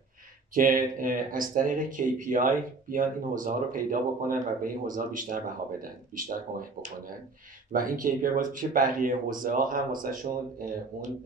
که از طریق KPI بیان این حوزه ها رو پیدا بکنن و به این حوزه بیشتر بها بدن بیشتر کمک بکنن. و این KPI باز میشه بقیه حوزه ها هم واسه اون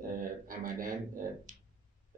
عملا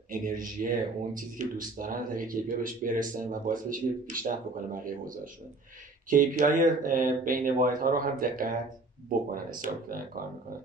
انرژی اون چیزی که دوست دارن تا KPI بهش برسن و باعث بشه که بیشتر بکنه بقیه حوزه KPI بین واحد ها رو هم دقت بکنن استفاده کار می‌کنن.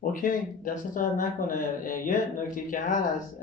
اوکی دست نکنه. یه نکته که هست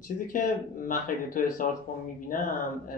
چیزی که من خیلی تو استارت کن می‌بینم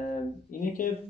اینه که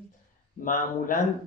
معمولا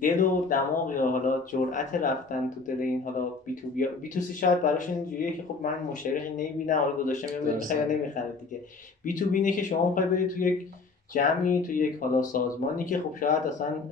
دل و دماغ یا حالا جرأت رفتن تو دل این حالا بی تو بی, بی تو سی شاید براش اینجوریه که خب من مشتری نمی‌بینم حالا گذاشتم یا می‌خواد یا نمی‌خره دیگه. بی تو بینه که شما می‌خوای برید تو یک جمعی تو یک حالا سازمانی که خب شاید اصلا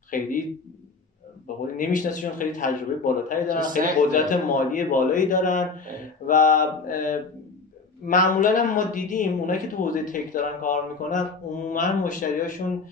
خیلی به قولی نمیشناسیشون خیلی تجربه بالاتری دارن خیلی قدرت مالی بالایی دارن و معمولا هم ما دیدیم اونایی که تو حوزه تک دارن کار می‌کنن عموما مشتریاشون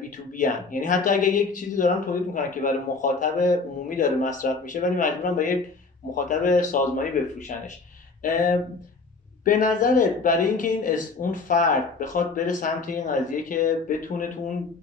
بی تو بی هم. یعنی حتی اگه یک چیزی دارن تولید می‌کنن که برای مخاطب عمومی داره مصرف میشه ولی مجبورن به یک مخاطب سازمانی بفروشنش به نظرت برای اینکه این اون فرد بخواد بره سمت این قضیه که بتونه تو اون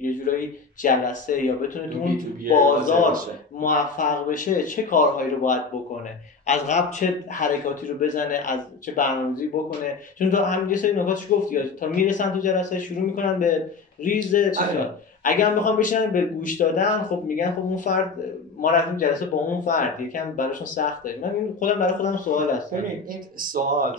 یه جورایی جلسه یا بتونه تو اون بازار موفق بشه چه کارهایی رو باید بکنه؟ از قبل چه حرکاتی رو بزنه؟ از چه برنامه‌ریزی بکنه؟ چون تو همین یه سری نکاتش گفتی تا می‌رسن تو جلسه شروع می‌کنن به ریز چیزا اگر هم بخوام بشنن به گوش دادن خب میگن خب اون فرد ما رفتیم جلسه با اون فرد یکم براشون سخته من خودم برای خودم سوال هست این سوال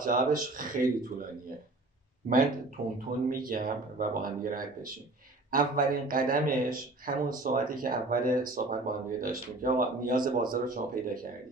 جوابش خیلی طولانیه. من تون تون میگم و با هم رد بشیم. اولین قدمش همون صحبتی که اول صحبت با هم داشتیم که نیاز بازار رو شما پیدا کردی.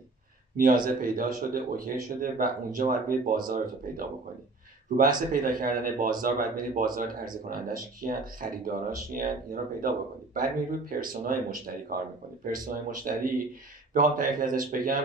نیاز پیدا شده اوکی شده و اونجا باید بازار رو پیدا بکنی. رو بحث پیدا کردن بازار باید ببینید بازار عرضه کنندش کیان خریداراش کیان اینا رو پیدا بکنی. بعد میری روی پرسونای مشتری کار می‌کنی. پرسونای مشتری بخوام تعریفی ازش بگم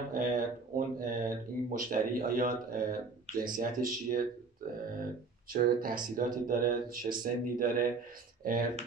اون این مشتری آیا جنسیتش چیه؟ چه تحصیلاتی داره؟ چه سنی داره؟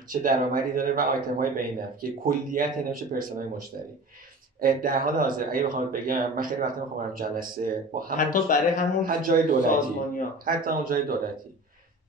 چه درآمدی داره و آیتم های اینم که کلیت میشه persona ی مشتری. در حال حاضر اگه بخوام بگم من خیلی وقتی می‌خوام برم جلسه با حتی برای همون حتی جای دولتی. حتی اون جای دولتی.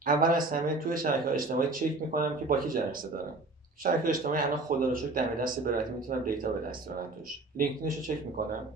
اول از همه توی شبکه اجتماعی چک می‌کنم که با کی جلسه دارم. شبکه اجتماعی الان خدا رو شکر دم دست راحتی می‌تونم data به دست بیارم توش. لینکدینش رو چک می‌کنم.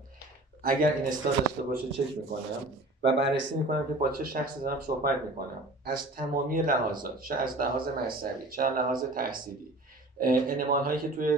اگر اینستا داشته باشه چک می‌کنم. و بررسی می‌کنم که با چه شخصی دارم صحبت می‌کنم. از تمامی لحاظات چه از لحاظ مذهبی چه از لحاظ تحصیلی. انمان هایی که توی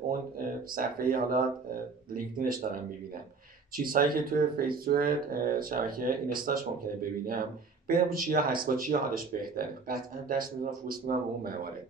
اون صفحه حالا لینکدینش دارم می‌بینم. چیزهایی که توی فیسبوک شبکه اینستاش ممکنه ببینم. ببینم چیا هست با چیا حالش بهتره. قطعا دست می‌دونم فوست می‌دونم به اون موارد.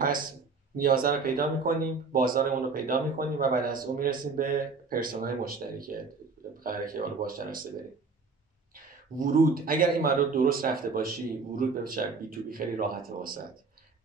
پس نیازه رو پیدا می‌کنیم بازار اون رو پیدا می‌کنیم و بعد از اون می‌رسیم به پرسونای مشتری که قراره که باش بریم. ورود. اگر این رو درست رفته باشی ورود به شب بی تو بی خیلی راحته واسط.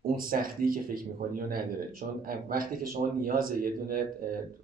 اون سختی که فکر می‌کنی رو نداره. چون وقتی که شما نیاز یه دونه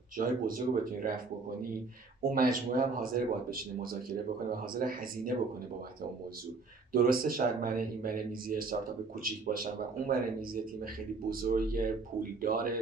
جای بزرگ رو بتونی رفت بکنی اون مجموعه هم حاضر باید بشینه مذاکره بکنه و حاضر هزینه بکنه بابت اون موضوع. درسته شاید من این من میزی استارتاپ کوچیک باشم و اون من میزی تیم خیلی بزرگ پولدار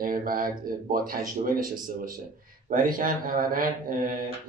و با تجربه نشسته باشه. ولی که عملا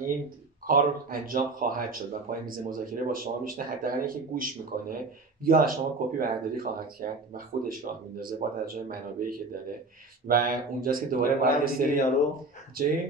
این کار انجام خواهد شد و پای میز مذاکره با شما میشنه حداقل که گوش می‌کنه یا از شما کپی برداری خواهد کرد و خودش راه میندازه با توجه منابعی که داره. و اونجاست که دوباره باید سری یارو؟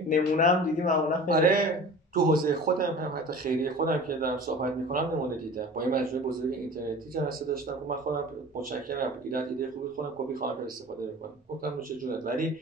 نمونه هم دیدی معمولا آره تو حوزه خودم هم حتی خیلی خودم که دارم صحبت می‌کنم نمونه دیدم. با این مجموعه بزرگ اینترنتی جلسه داشتم. که من خودم متشکرم. ایده ایده خوبی خودم کپی خواهم استفاده می‌کنم. گفتم نوش جونت. ولی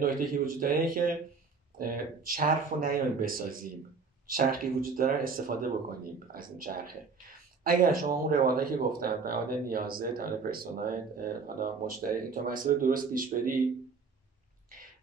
نکته که وجود داره که چرخ و نیایم بسازیم. چرخی وجود داره استفاده بکنیم از این چرخه. اگر شما اون روالایی که گفتم حال نیازه تا پرسونای حالا مشتری تا مسئله درست پیش بری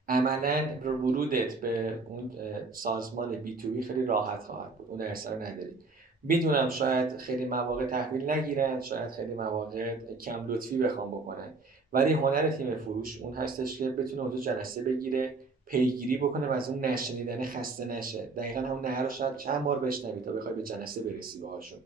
عملا ورودت به اون سازمان بی تو بی خیلی راحت خواهد بود. اون ارسال نداری. می‌دونم شاید خیلی مواقع تحویل نگیرن شاید خیلی مواقع کم لطفی بخوام بکنن. ولی هنر تیم فروش اون هستش که بتونه اونجا جلسه بگیره پیگیری بکنه و از اون نشنیدن خسته نشه. دقیقا همون نه رو شاید چند بار بشنوی تا بخوای به جلسه برسی باهاشون.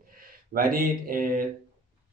ولی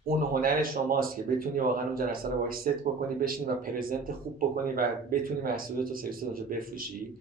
اون هنر شماست که بتونی واقعا اون جلسه رو باش ست بکنی بشینی و پرزنت خوب بکنی و بتونی محصولات و سرویس رو بفروشی.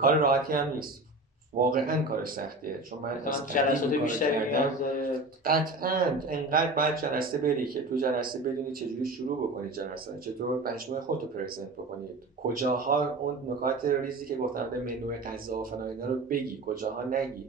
کار راحتی هم نیست. واقعا کار سختیه چون من جلسات بیشتری قطعا انقدر بعد جلسه بری که تو جلسه بدونی چجوری شروع بکنی جلسه چطور مجموعه خودت رو پرزنت بکنی؟ کجاها اون نکات ریزی که گفتم به منوی غذا و فلان اینا رو بگی کجاها نگی.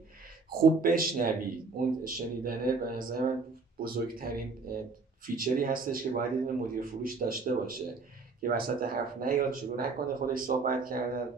خوب بشنوی. اون شنیدنه به نظر من بزرگترین فیچری هستش که باید این مدیر فروش داشته باشه. که وسط حرف نیاد شروع نکنه خودش صحبت کردن.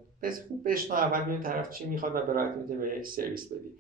بشنو اول ببین طرف چی می‌خواد و به راحتی می‌تونه به سرویس بدی.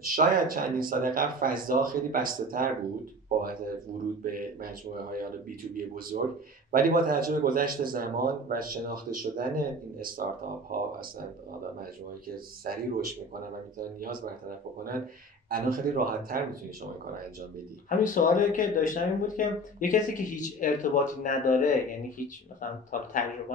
شاید چندین سال قبل فضا خیلی بسته تر بود با ورود به مجموعه های حالا بی تو بی بزرگ ولی با توجه گذشت زمان و شناخته شدن این استارتاپ ها اصلا حالا مجموعه که سریع رشد می‌کنن و می‌تونن نیاز برطرف بکنن الان خیلی راحت تر می‌تونی شما این کار انجام بدی. همین سوالی که داشتم این بود که یه کسی که هیچ ارتباطی نداره یعنی هیچ مثلا تا تجربه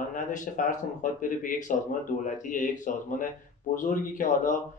نداشته فرض می‌خواد بره به یک سازمان دولتی یا یک سازمان بزرگی که حالا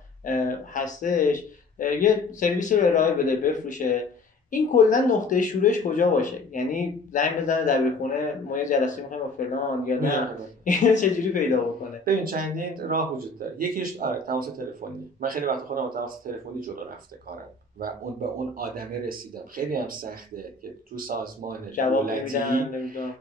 هستش یه سرویس رو ارائه بده بفروشه. این کلا نقطه شروعش کجا باشه؟ یعنی زنگ بزنه دبیرخونه ما یه جلسه می‌خوایم با فلان یا نه؟ اینو چجوری پیدا بکنه؟ ببین چندین راه وجود داره. یکیش آره تماس تلفنی. من خیلی وقت خودم تماس تلفنی جلو رفته کارم. و اون به اون آدمه رسیدم. خیلی هم سخته که تو سازمان دولتی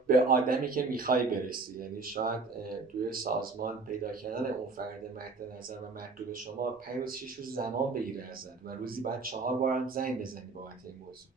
به آدمی که می‌خوای برسی. یعنی شاید توی سازمان پیدا کردن اون فرد مد نظر و مطلوب شما پنج روز شیش روز زمان بگیره ازت و روزی بعد چهار بار هم زنگ بزنی بابت این موضوع.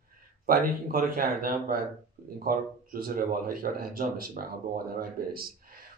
ولی این کارو کردم و این کار جز روال هایی که باید انجام بشه به به آدم برسی.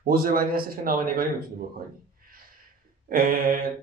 موضوع بعدی هستش که نامه می‌تونی بکنی.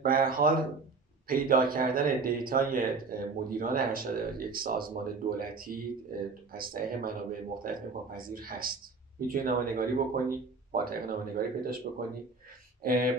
به حال پیدا کردن دیتای مدیران ارشد یک سازمان دولتی از طریق منابع مختلف امکان پذیر هست. می‌تونی نامه‌نگاری بکنی با طریق نامه‌نگاری پیداش بکنی.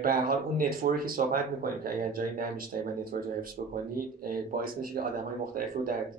به حال اون network ی صحبت می‌کنیم که اگر جایی نه میشنوی و network رو حفظ بکنید باعث میشه که آدم های مختلف رو در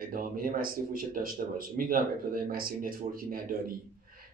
ادامه مسیر فروشت داشته باشه. می‌دونم ابتدای مسیر network ی نداری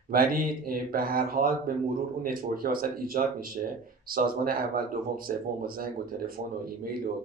ولی به هر حال به مرور اون network ی واسه ایجاد میشه. سازمان اول دوم سوم با زنگ و تلفن و ایمیل و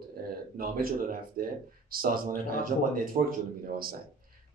نامه جلو رفته. سازمان پنجم با network جلو میره واسه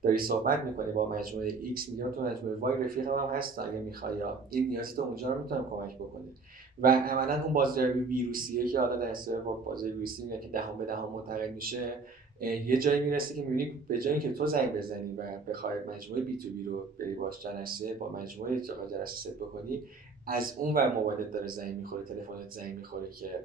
داری صحبت می‌کنی با مجموعه X میگم تو مجموعه Y رفیق هم هست اگه می‌خوای یا این نیازی تو اونجا رو می‌تونم کمک بکنی. و عملا اون بازاریابی ویروسیه که حالا در بازار ویروسی میگه که دهن به دهن منتقل میشه یه جایی می‌رسه که می‌بینی به جایی که تو زنگ بزنی و بخوای مجموعه B2B رو بری باش جلسه با مجموعه جلسه ست بکنی از اون ور موبایلت داره زنگ می‌خوره تلفنت زنگ می‌خوره که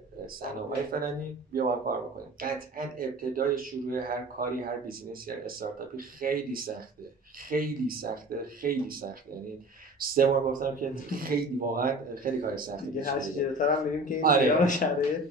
سلام فلانی بیا با ما کار بکنیم. قطعا ابتدای شروع هر کاری هر business ی هر استارتاپی خیلی سخته. خیلی سخته خیلی سخته. یعنی سه بار گفتم که خیلی واقعا خیلی کار سختی دیگه هر چیزی هم میریم که این آره. شرایط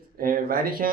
ولی که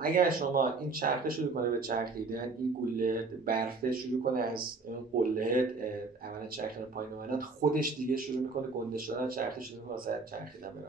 اگر شما این چرخه شروع کنه به چرخیدن این گوله برفه شروع کنه از قله اول چرخیدن پایین اومدن خودش دیگه شروع می‌کنه گنده شدن چرخه شروع می‌کنه واسه چرخیدن به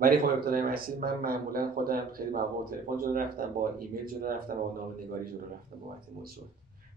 ولی خب ابتدای مسیر من معمولا خودم خیلی مواقع تلفن جلو رفتم با ایمیل جلو رفتم با نامه نگاری جلو رفتم با موضوع.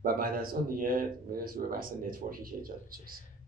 و بعد از اون دیگه می‌رسه به بحث network ی که ایجاد میشه.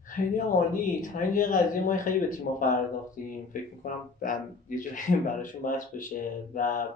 خیلی عالی. تا اینجا قضیه ما خیلی به تیم‌ها پرداختیم. فکر می‌کنم یه جوری براشون بحث بشه. و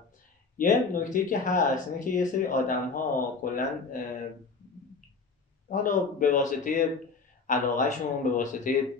یه نکته که هست اینه که یه سری آدم ها کلا حالا به واسطه علاقهشون به واسطه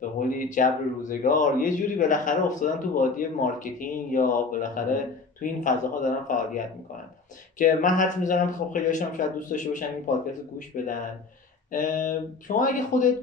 به قولی جبر روزگار یه جوری بالاخره افتادن تو وادی marketing یا بالاخره تو این فضاها دارن فعالیت می‌کنن. که من حتی می‌زنم خب خیلی شاید دوست داشته باشن این پادکست گوش بدن. شما اگه خودت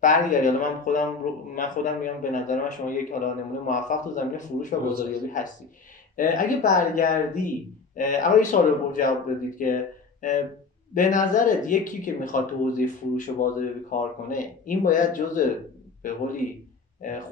برگردی. حالا من خودم من خودم میگم به نظر من شما یک حالا نمونه موفق تو زمین فروش و بازاریابی هستی. اگه برگردی اول یه سوال رو جواب بدید که به نظرت یکی که می‌خواد تو حوزه فروش و بازاریابی کار کنه این باید جزء به قولی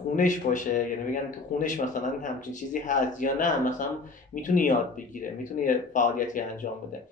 خونش باشه؟ یعنی میگن تو خونش مثلا همچین چیزی هست یا نه؟ مثلا می‌تونه یاد بگیره می‌تونه فعالیتی انجام بده.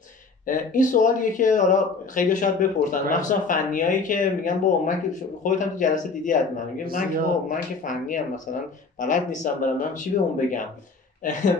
این سوالیه که حالا خیلی شاید بپرسن. بله. مخصوصا فنیایی که میگن با من که خودت هم تو جلسه دیدی حتما. میگه من که من که فنی هم مثلا بلد نیستم برم من چی به اون بگم؟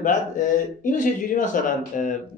بعد اینو چه جوری مثلا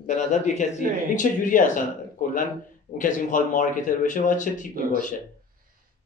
به نظر یه کسی این چه جوری اصلا؟ کلا اون کسی می‌خواد مارکتر بشه باید چه تیپی باشه؟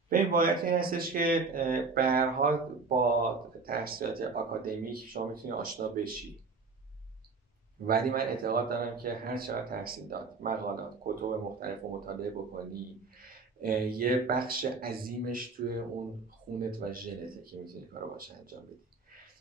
به این واقعیت این هستش که به هر حال با تحصیلات آکادمیک شما می‌تونی آشنا بشی. ولی من اعتقاد دارم که هر چقدر تحصیل داد مقالات کتب مختلف و مطالعه بکنی یه بخش عظیمش توی اون خونت و ژنته که می‌تونی کارو باشه انجام بدی.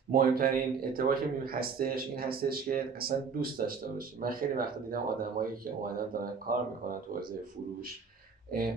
مهمترین اتفاقی که هستش این هستش که اصلا دوست داشته باشی. من خیلی وقت دیدم آدمایی که اومدن دارن کار می‌کنن تو حوزه فروش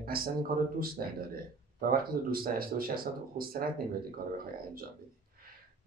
اصلا این کارو دوست نداره. و وقتی تو دوست داشته باشی اصلا تو خسترت نمیاد این کارو بخوای انجام بدی.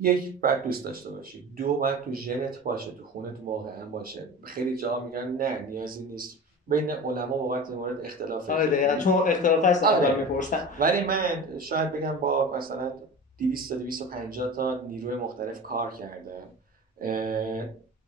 یک باید دوست داشته باشی. دو باید تو ژنت باشه تو خونت واقعا باشه. خیلی جا میگن نه نیازی نیست. بین علما واقعا مورد اختلاف آره دقیقاً. چون اختلاف هست آره. می‌پرسن. ولی من شاید بگم با مثلا 200 تا 250 تا نیروی مختلف کار کردم.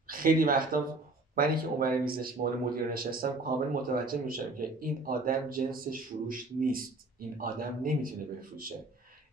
خیلی وقتا منی که اونور میزش مال مدیر نشستم کامل متوجه میشم که این آدم جنسش فروش نیست. این آدم نمی‌تونه بفروشه.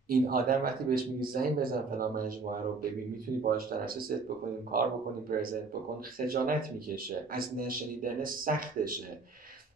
این آدم وقتی بهش میگی زنگ بزن فلان مجموعه رو ببین می‌تونی باهاش درس بکنیم کار بکنیم پرزنت بکن خجالت می‌کشه. از نشنیدن سختشه.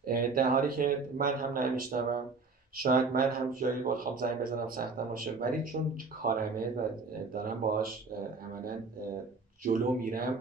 در حالی که من هم نمیشنوم شاید من هم جایی با زنگ بزنم سختم باشه ولی چون کارمه و دارم باهاش عملا جلو میرم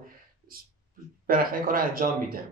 بالاخره کار انجام میدم.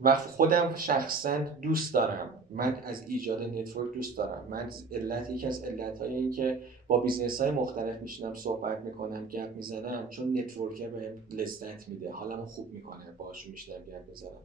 و خودم شخصا دوست دارم. من از ایجاد network دوست دارم. من علت یکی از علت های این که با business های مختلف میشینم صحبت می‌کنم گپ می‌زنم چون network به من لذت میده. حالمو خوب می‌کنه باهاشون میشینم گپ می‌زنم.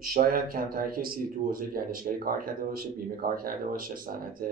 شاید کمتر کسی تو حوزه گردشگری کار کرده باشه بیمه کار کرده باشه صنعت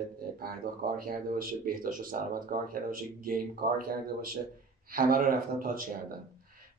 پرداخت کار کرده باشه بهداشت و سلامت کار کرده باشه game کار کرده باشه. همه رو رفتم touch کردم.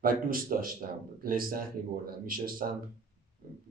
و دوست داشتم. لذت می بردم میشستم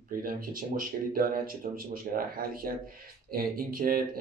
دیدم که چه مشکلی دارن چطور میشه مشکل رو حل کرد. اینکه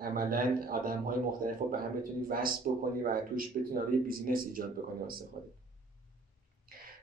عملا آدم های مختلف رو به هم بتونی وصل بکنی و توش بتونی یه business ایجاد بکنی واسه خودت.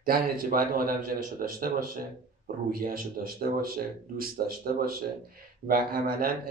در نتیجه باید اون آدم جنمش رو داشته باشه روحیش رو داشته باشه دوست داشته باشه و عملا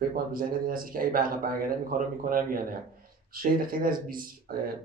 فکر کنم تو ذهن این که بقیه برگردم این کار رو می‌کنم یا نه. خیلی خیلی از بیز...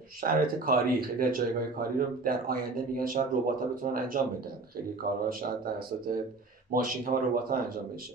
شرایط کاری خیلی از جایگاه کاری رو در آینده میگن شاید ربات ها بتونن انجام بدن. خیلی کارها شاید توسط ماشین ها و ربات ها انجام بشه.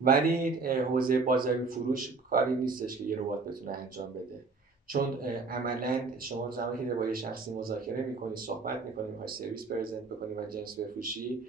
ولی حوزه بازاری فروش کاری نیستش که یه ربات بتونه انجام بده. چون عملا شما زمانی که با یه شخصی مذاکره می‌کنی صحبت می‌کنی می‌خوای سرویس پرزنت بکنی و جنس بفروشی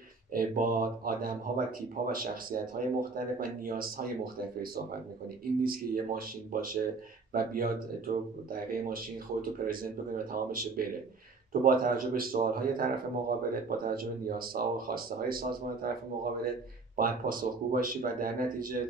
با آدم ها و تیپ ها و شخصیت های مختلف و نیازهای مختلفی صحبت می‌کنی. این نیست که یه ماشین باشه و بیاد تو دقیقه ماشین خودتو پرزنت بکنی و تمامش بره. تو با توجه به سوال های طرف مقابلت با توجه به نیازها و خواسته های سازمان طرف مقابلت باید پاسخگو باشی و در نتیجه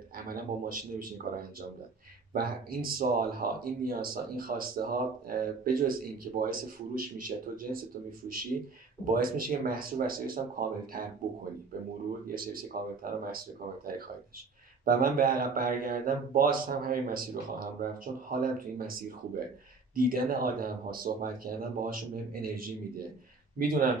عملا با ماشین نمیشه این کار انجام داد. و این سوال ها این نیازها این خواسته ها بجز این که باعث فروش میشه تو جنس تو میفروشی باعث میشه که محصول و سرویس هم کامل تر بکنی. به مرور یه سرویس کامل تر و محصول کامل تری خواهی داشت. و من به عقب برگردم باز هم همین مسیر رو خواهم رفت. چون حالم تو این مسیر خوبه. دیدن آدم ها صحبت کردن باهاشون بهم انرژی میده. می‌دونم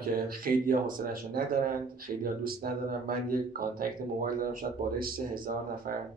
که خیلی ها حوصله‌اش ندارن خیلی ها دوست ندارن. من یک contact موبایل دارم شاید بالای سه هزار نفر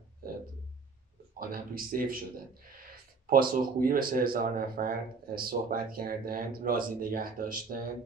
آدم توش save شده. پاسخگویی به سه هزار نفر صحبت کردن راضی نگه داشتن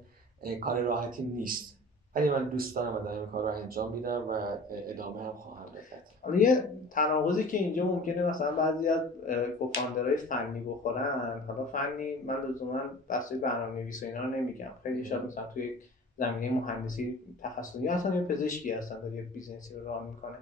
کار راحتی نیست. ولی من دوست دارم و دارم کار رو انجام میدم و ادامه هم خواهم داد حالا یه تناقضی که اینجا ممکنه مثلا بعضی از co-founder های فنی بخورن. حالا فنی من لزوما بحثی برنامه نویس و اینا رو نمیگم. خیلی شاید مثلا توی زمینه مهندسی تخصصی هستن یا پزشکی هستن داره یه business ی رو راه می‌کنه.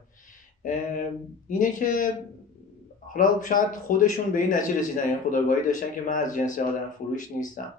اینه که حالا شاید خودشون به این نتیجه رسیدن یعنی خداگاهی داشتن که من از جنس آدم فروش نیستم.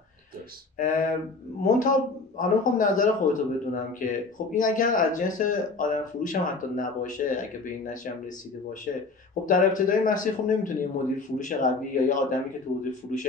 مونتا حالا می‌خوام نظر خودتو بدونم که خب این اگر از جنس آدم فروش هم حتی نباشه اگه به این نتیجه هم رسیده باشه خب در ابتدای مسیر خب نمی‌تونی مدیر فروش قوی یا یه آدمی که تو حوزه فروش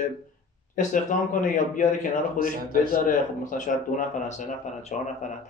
استخدام کنه یا بیاره کنار خودش بذاره. خب مثلا شاید دو نفر سه نفر چهار نفر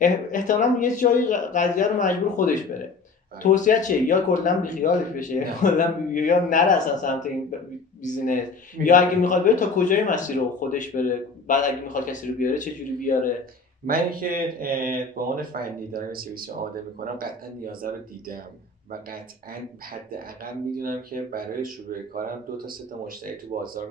احتمالاً یه جایی قضیه رو مجبور خودش بره. توصیه چیه؟ یا کلا بیخیالش بشه کلا یا نره سمت این بیزینس یا اگه می‌خواد بره تا کجای مسیر رو خودش بره؟ بعد اگه می‌خواد کسی رو بیاره چه جوری بیاره؟ من که با اون فنی دارم سرویس آماده می‌کنم قطعا نیازه رو دیدم و قطعا حداقل می‌دونم که برای شروع کارم دو تا سه تا مشتری تو بازار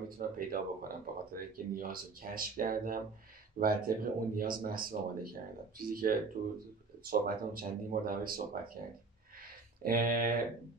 می‌تونم پیدا بکنم به خاطر اینکه نیاز رو کشف کردم و طبق اون نیاز محصول آماده کردم. چیزی که تو صحبتمون چندین مورد صحبت کردیم.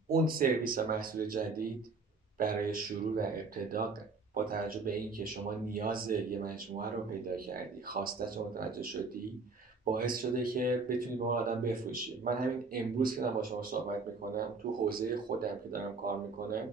اون سرویس و محصول جدید برای شروع و ابتدا با توجه به اینکه شما نیاز یه مجموعه رو پیدا کردی خواستت رو متوجه شدی باعث شده که بتونی به اون آدم بفروشی. من همین امروز که دارم با شما صحبت می‌کنم تو حوزه خودم که دارم کار می‌کنم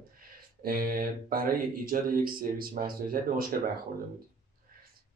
برای ایجاد یک سرویس محصول جدید به مشکل برخورده بودیم.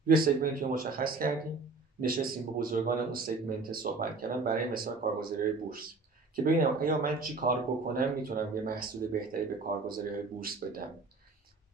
یه سگمنتی رو مشخص کردیم نشستیم با بزرگان اون سگمنت صحبت کردن برای مثال کارگزاری بورس. که ببینم آیا من چی کار بکنم می‌تونم یه محصول بهتری به کارگزاری های بورس بدم.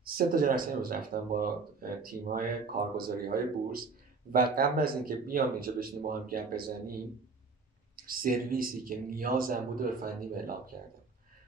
سه تا جلسه روز رفتم با تیم های کارگزاری های بورس و قبل از اینکه بیام اینجا بشینیم با هم گپ بزنیم سرویسی که نیازم بوده به فنی اعلام کردم.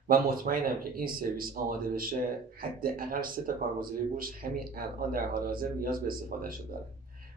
و مطمئنم که این سرویس آماده بشه حداقل سه تا کارگزاری بورس همین الان در حال حاضر نیاز به استفاده شده داره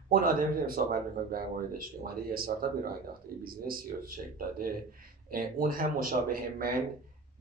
اون آدمی که صحبت می‌کنیم در موردش که اومده یه استارتاپی راه انداخته یه business ی رو شکل داده. اون هم مشابه من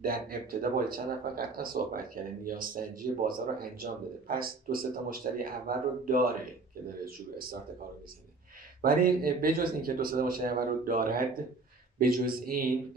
در ابتدا با چند نفر قطعا صحبت کرده. نیازسنجی بازار رو انجام داده. پس دو سه تا مشتری اول رو داره که داره شروع استارت کار می‌زنه ولی بجز اینکه دو سه تا مشتری اول رو دارد بجز این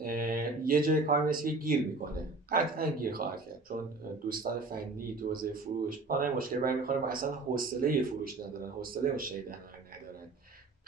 یه جای کار مثل گیر می‌کنه. قطعا گیر خواهد کرد. چون دوستان فنی تو فروش با مشکل برمیخوره و اصلا حوصله فروش ندارن. حوصله مشتری ندارن.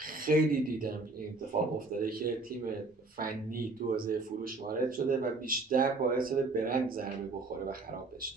خیلی دیدم این اتفاق افتاده که تیم فنی تو حوزه فروش وارد شده و بیشتر باعث شده برند ضربه بخوره و خراب بشه.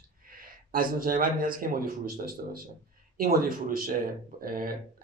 از اون جای بعد نیاز که مدیر فروش داشته باشه. این مدیر فروش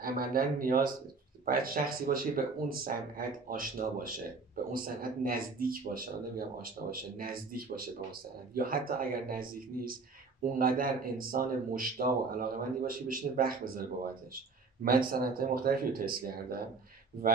عملا نیاز باید شخصی باشه به اون صنعت آشنا باشه به اون صنعت نزدیک باشه. نمیگم آشنا باشه نزدیک باشه به اون صنعت. یا حتی اگر نزدیک نیست اونقدر انسان مشتاق و علاقمندی باشه بشینه وقت بذاره بابتش. من صنعت مختلفی رو تست کردم و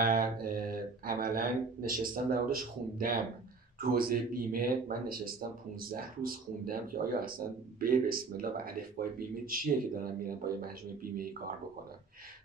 عملا نشستم در موردش خوندم. تو حوزه بیمه من نشستم 15 روز خوندم که آیا اصلا به بسم الله و الف بای بیمه چیه که دارم میرم با یه مجموعه بیمه ای کار بکنم؟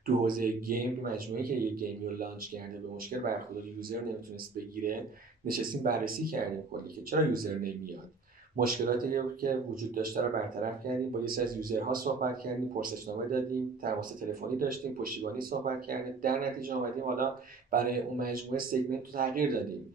تو حوزه game مجموعه که یه game ی رو launch کرده به مشکل برخورد user نمی‌تونست بگیره نشستیم بررسی کردیم کلی که چرا user نمیاد؟ مشکلاتی که وجود داشته رو برطرف کردیم. با یه سری از user ها صحبت کردیم پرسشنامه دادیم تماس تلفنی داشتیم پشتیبانی صحبت کردیم. در نتیجه آمدیم حالا برای اون مجموعه segment رو تغییر دادیم.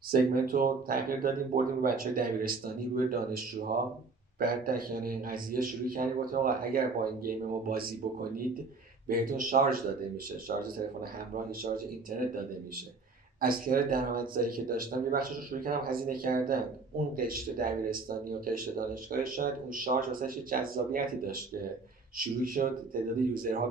segment رو تغییر دادیم بردیم رو بچه دبیرستانی روی دانشجوها. بعد در این قضیه شروع کردیم. گفتیم آقا اگر با این game ما بازی بکنید بهتون شارژ داده میشه. شارژ تلفن همراه شارژ اینترنت داده میشه. از کنار درآمدزایی که داشتم یه بخشش رو شروع کردم هزینه کردن. اون قشر دبیرستانی و قشر دانشگاه شاید اون شارژ واسش یه جذابیتی داشت که شروع شد تعداد user ها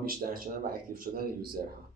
بیشتر شدن و active شدن user ها.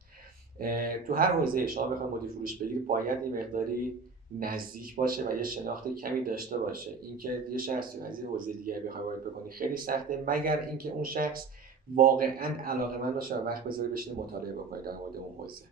تو هر حوزه شما بخوای مدیر فروش بگیری باید این مقداری نزدیک باشه و یه شناخت کمی داشته باشه. اینکه یه شخصی از این حوزه دیگه بخوای وارد بکنی خیلی سخته مگر اینکه اون شخص واقعا علاقه‌مند باشه و وقت بذاره بشینه مطالعه بکنه در مورد اون حوزه.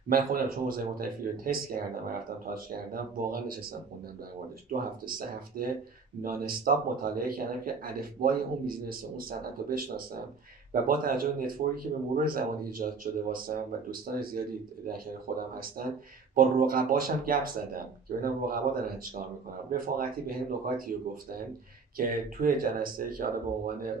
من خودم چون حوزه مختلفی رو تست کردم و رفتم touch کردم واقعا نشستم خوندم در موردش. دو هفته سه هفته nonstop مطالعه کردم که الفبای اون business اون صنعت رو بشناسم و با توجه به network ی که به مرور زمان ایجاد شده واسم و دوستان زیادی در کنار خودم هستن با رقباشم گپ زدم که ببینم رقبا دارن چیکار می‌کنن. رفاقتی به هم نکاتی رو گفتن که توی جلسه که حالا به عنوان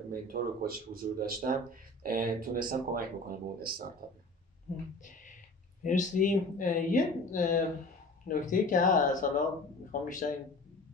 mentor و coach حضور داشتم تونستم کمک بکنم به اون استارتاپ. مرسی. یه نکته که هست حالا می‌خوام بیشتر این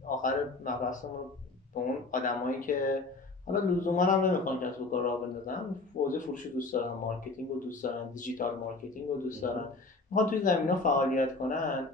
آخر مبحثمون به اون آدمایی که حالا لزوما هم نمی‌خوان کسب و کار راه بندازن. حوزه فروشی دوست دارن marketing رو دوست دارن digital marketing رو دوست دارن. می‌خوان توی زمینه فعالیت کنن.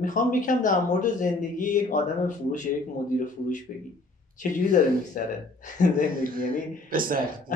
می‌خوام یکم در مورد زندگی یک آدم فروش یک مدیر فروش بگی. چجوری داره میگذره؟ زندگی یعنی به سختی.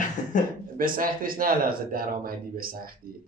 به سختش نه لحظه درآمدی به سختی.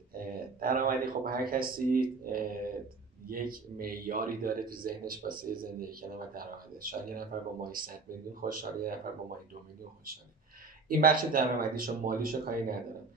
درآمدی خب هر کسی یک معیاری داره تو ذهنش واسه زندگی کردن و درآمده شاید یه نفر با ماهی 100 میلیون خوشحاله یه نفر با ماهی 2 میلیون خوشحاله این بخش درآمدیش و مالیش کاری ندارم.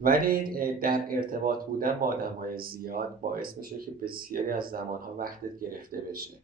ولی در ارتباط بودن با آدم های زیاد باعث میشه که بسیاری از زمانها وقتت گرفته بشه.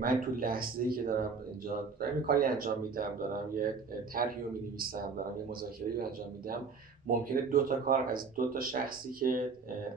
من تو لحظه ای که دارم اینجا دارم یه کاری انجام میدم دارم یه طرحی رو می‌نویسم دارم یه مذاکره رو انجام میدم. ممکنه دو تا کار از دو تا شخصی که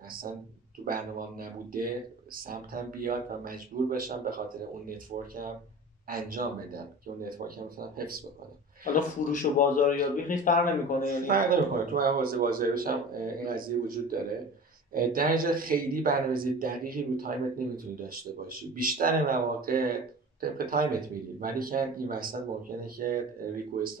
اصلا تو برنامه نبوده سمتم بیاد و مجبور بشم به خاطر اون network م انجام بدم که اون network م می‌تونم حفظ بکنم. حالا فروش و بازاریابی خیلی فرق نمی‌کنه یعنی فرق نمی‌کنه. تو حوزه بازاریابیش هم این قضیه وجود داره. در خیلی برنامه‌ریزی دقیقی رو تایمت نمی‌تونی داشته باشی. بیشتر مواقع طبق تایمت میری ولی که این وسط ممکنه که request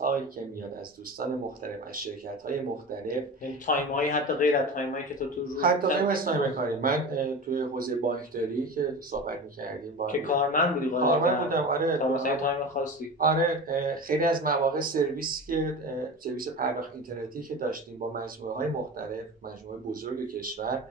هایی که میاد از دوستان مختلف از شرکت های مختلف یعنی time هایی حتی غیر از time هایی که تو تو روز حتی غیر از time کاری من توی حوزه بانکداری که صحبت می‌کردیم با که کارمند بودی کارمند بودم آره. تا مثلا time خاصی. آره خیلی از مواقع سرویس که سرویس پرداخت اینترنتی که داشتیم با مجموعه های مختلف مجموعه بزرگ کشور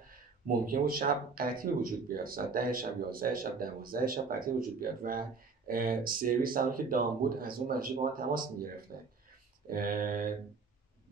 ممکن بود شب قطعی وجود بیاد. ساعت ده شب 11 شب 12 شب قطعی وجود بیاد. و سرویس هم که دام بود از اون منشی با ما تماس می‌گرفتن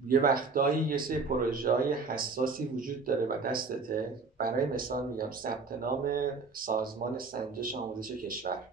یه وقتایی یه سری پروژه های حساسی وجود داره و دستته. برای مثال میگم ثبت نام سازمان سنجش آموزش کشور.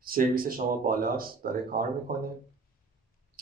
سرویس شما بالاست داره کار می‌کنه.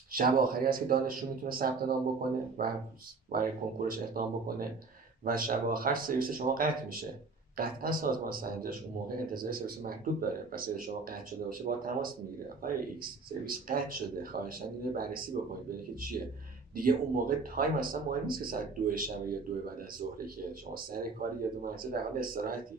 شب آخری هست که دانشجو می‌تونه ثبت نام بکنه و برای کنکورش اقدام بکنه. و شب آخر سرویس شما قطع میشه. قطعا سازمان سنجش اون موقع انتظار سرویس مطلوب داره و سرویس شما قطع شده باشه باهات تماس می‌گیره. آقا X سرویس قطع شده. خواهشاً اینو بررسی بکنید ببینید که چیه. دیگه اون موقع time اصلا مهم نیست که ساعت دو شب یا دو بعد از ظهره که شما سر کاری یا دو منزل در حال استراحتی.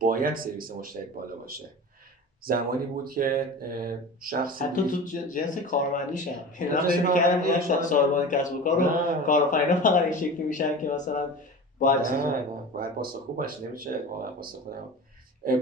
باید سرویس مشتری بالا باشه. زمانی بود که شخصی حتی تو جنس کارمندیش هم. اینا فکر می‌کردم صاحبان کسب و کار و کارآفرینا فقط این شکلی میشن که مثلا باید باید خوب باشه نمیشه؟ واقعا پاسخ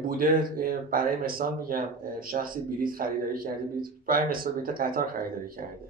بوده برای مثال میگم شخصی بلیت خریداری کرده بلیت برای مثال بلیت قطار خریداری کرده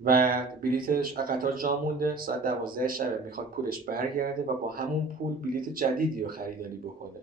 و بلیتش قطار جا مونده ساعت 12 شب می‌خواد پولش برگرده و با همون پول بلیت جدیدی رو خریداری بکنه.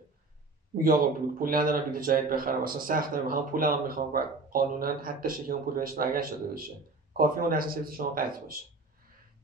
میگه آقا پول ندارم بلیت جدید بخرم اصلا سخت دارم هم پول هم می‌خوام و قانونا حتی که اون پول بهش برگشت شده بشه. کافی اون اساس شما قطع باشه.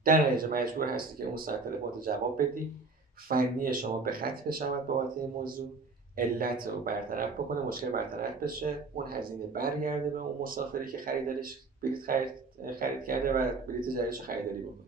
در نتیجه مجبور هستی که اون ساعت تلفن جواب بدی. فنی شما به خط بشود بابت این موضوع علت رو برطرف بکنه مشکل برطرف بشه. اون هزینه برگرده به اون مسافری که خریدارش بلیط خرید, خرید کرده و بلیط جدیدش خریداری بکنه.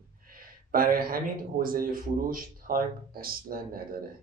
برای همین حوزه فروش تایم اصلا نداره.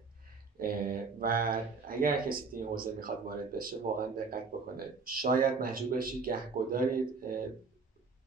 و اگر کسی این حوزه می‌خواد وارد بشه واقعا دقت بکنه. شاید مجبور بشی گهگداری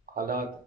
حالا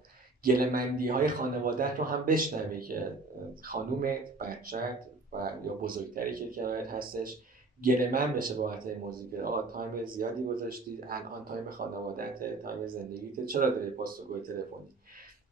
گله‌مندی های خانوادت رو هم بشنوی که خانومت بچت و یا بزرگتری که کنارت هستش گله‌مند بشه بابت این موضوع که آقا time زیادی گذاشتید الان time خانوادت time زندگیت. چرا داری پشت تلفنی؟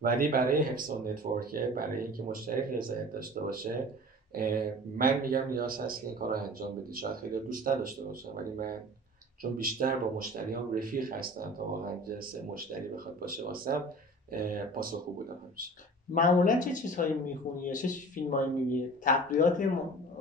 ولی برای حفظ network برای اینکه مشتری رضایت داشته باشه من میگم نیاز هست که این کار رو انجام بدی. شاید خیلی دوست نداشته باشم ولی من چون بیشتر با مشتریان رفیق هستم تا واقعا جنس مشتری بخواد باشه واسم پاسخگو بودم همیشه. معمولا چه چیزهایی می‌خونی یا چه فیلمهایی می‌بینی؟ تقریات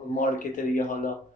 مارکتری حالا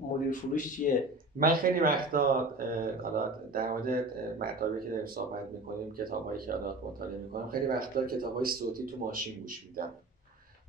مدیر فروش چیه؟ من خیلی وقتا حالا در مورد مطالبی که داریم صحبت می‌کنیم کتابهایی که حالا مطالعه می‌کنم خیلی وقتا کتابهای صوتی تو ماشین گوش میدم.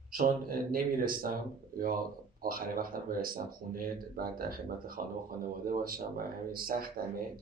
چون نمیرستم یا آخر وقتم برستم خونه بعد در خدمت خانه و خانواده باشم و همین سختمه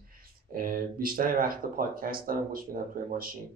بیشتر وقت پادکست دارم گوش میدم توی ماشین.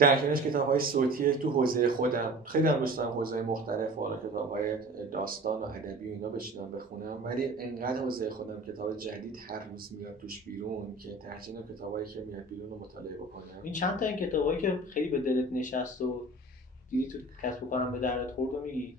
در کنارش کتاب های صوتی تو حوزه خودم. خیلی هم دوست دارم حوزه مختلف حالا کتاب های داستان و ادبی و اینا بشینم بخونم. ولی انقدر حوزه خودم کتاب جدید هر روز میاد توش بیرون که ترجیح کتابایی که میاد بیرون رو مطالعه بکنم. این چند تا این کتابایی که خیلی به دلت نشست و دیدی تو کسب و کارم به دردت خورد و میگی؟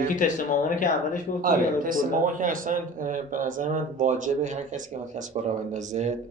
یکی تست مامانه که اولش بود آره تست مامان که اصلا به نظر من واجبه هر کسی که کسب کار بندازه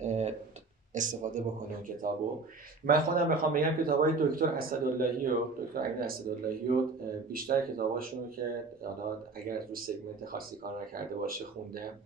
استفاده بکنه اون کتابو. من خودم بخوام بگم کتاب های دکتر اسداللهی و دکتر امین اسداللهی و بیشتر کتاباشون که حالا اگر رو سگمنت خاصی کار نکرده باشه خوندم.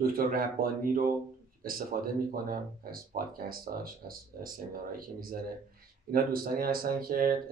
دکتر ربانی رو استفاده می‌کنم از پادکستاش از سمینارهایی که می‌ذاره. اینا دوستانی هستن که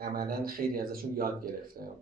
عملا خیلی ازشون یاد گرفتم.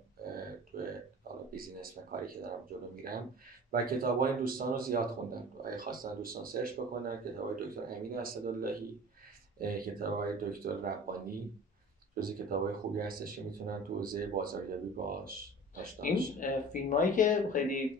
تو business و کاری که دارم جلو میرم. و کتاب های دوستان رو زیاد خوندم اگه خواستن دوستان search بکنن کتاب های دکتر امین اسداللهی کتاب های دکتر ربانی. جزء کتاب های خوبی هستش که می‌تونن تو حوزه بازاریابی باش این فیلم هایی که خیلی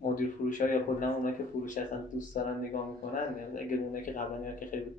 مدیر فروش ها یا کلا اونا که فروش هستن دوست دارن نگاه می‌کنن یعنی اگر اونا که قبلا که خیلی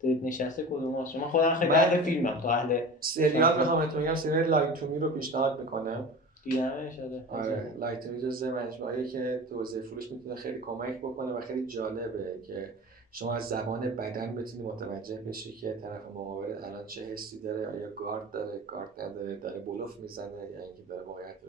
دلت نشسته کدوم هست؟ من خودم خیلی اهل فیلمم تو اهل سریال می‌خوام بگم سریال Lie to Me رو پیشنهاد می‌کنم. دیدمش آره Lie to Me جزء مجموعه که تو حوزه فروش می‌تونه خیلی کمک بکنه و خیلی جالبه که شما از زبان بدن بتونی متوجه بشی که طرف مقابل الان چه حسی داره آیا گارد داره گارد نداره داره بلوف می‌زنه یا اینکه داره واقعیت رو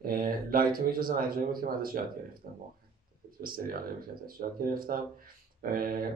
میگه. Lie to Me جزء مجموعه بود که من ازش یاد گرفتم واقعا. تو سریال ازش یاد گرفتم.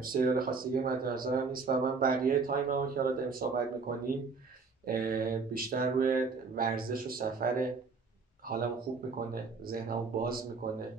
سریال خاصی مد نظرم نیست و من بقیه time هم که حالا داریم صحبت می‌کنیم بیشتر روی ورزش و سفر حالمو خوب می‌کنه ذهنمو باز می‌کنه.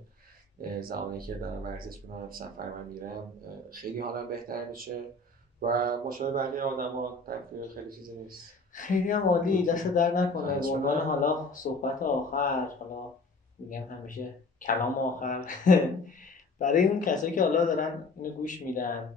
زمانی که دارم ورزش می‌کنم سفر و میرم خیلی حالم بهتر میشه و مشابه بقیه آدم ها خیلی چیزی نیست. خیلی هم عالی دست در نکنه. عنوان حالا صحبت آخر حالا میگم همیشه کلام آخر. برای اون کسایی که حالا دارن اینو گوش میدن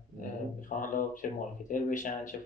می‌خوان حالا چه marketer بشن چه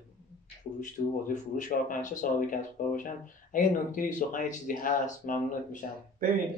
فروش تو حوزه فروش کار کنن چه صاحب کسب کار باشن. اگه نکته سخن چیزی هست ممنونت میشم. ببین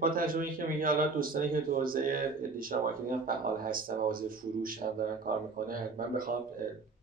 با تجربه که میگه حالا دوستانی که تو حوزه digital marketing فعال هستن حوزه فروش هم دارن کار می‌کنن من بخوام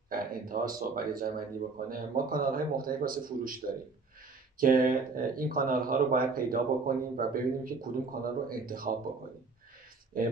در انتها صحبت جمع‌بندی بکنه. ما کانال های مختلف واسه فروش داریم که این کانال ها رو باید پیدا بکنیم و ببینیم که کدوم کانال رو انتخاب بکنیم.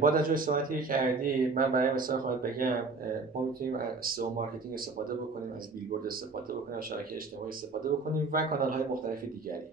با توجه صحبتی کردی من برای مثال بخوام بگم ما می‌تونیم از SEO marketing استفاده بکنیم از بیلبورد استفاده بکنیم از شبکه اجتماعی استفاده بکنیم و کانال های مختلف دیگری.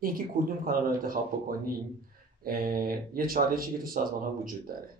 اینکه کدوم کانال رو انتخاب بکنیم یه چالشی که تو سازمان ها وجود داره.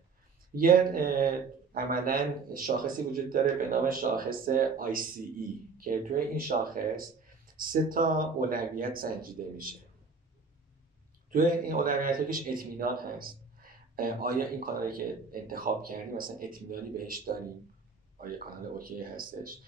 یه عملا شاخصی وجود داره به نام شاخص ICE که توی این شاخص سه تا اولویت سنجیده میشه. توی این اولویت یکیش اطمینان هست. آیا این کانالی که انتخاب کردیم مثلا اطمینانی بهش داریم آیا کانال OK هستش؟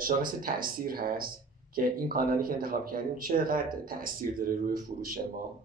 شاخص تاثیر هست که این کانالی که انتخاب کردیم چقدر تاثیر داره روی فروش ما؟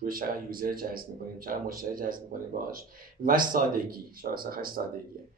روی چقدر user جذب می‌کنیم چقدر مشتری جذب می‌کنیم باش و سادگی شاخص آخر سادگیه.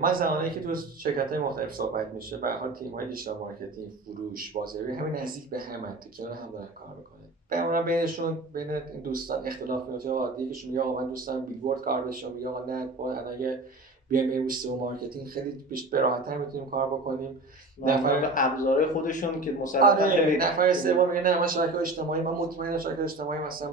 ما زمانی که تو شرکت های مختلف صحبت میشه به حال تیم های digital marketing فروش بازاریابی همین نزدیک به هم کنار هم دارن کار می‌کنن. به بینشون بین این دوستان اختلاف میفته آقا یکیشون میگه آقا من دوستم بیلبورد کار میگه آقا نه با الان اگه بیایم و مارکتینگ خیلی بیشتر راحت‌تر می‌تونیم کار بکنیم. نفر ابزارهای خودشون که مثلا آره نفر سوم میگه نه من شبکه اجتماعی من مطمئنم شبکه اجتماعی مثلا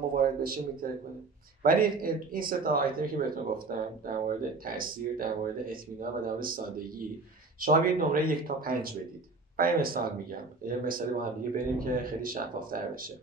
موارد بشه میتره کنیم. ولی این سه تا آیتمی که بهتون گفتم در مورد تاثیر در مورد اطمینان و در مورد سادگی شما بیاید نمره یک تا پنج بدید. و مثال میگم. یه مثالی با هم دیگه بریم که خیلی شفافتر بشه.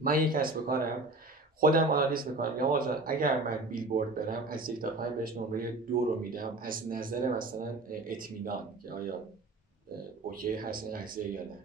من یک کسب کارم. خودم آنالیز می‌کنم. یا اگر من بیلبورد برم از یک تا پنج بهش نمره دو رو میدم. از نظر مثلا اطمینان که آیا OK هست این قضیه یا نه.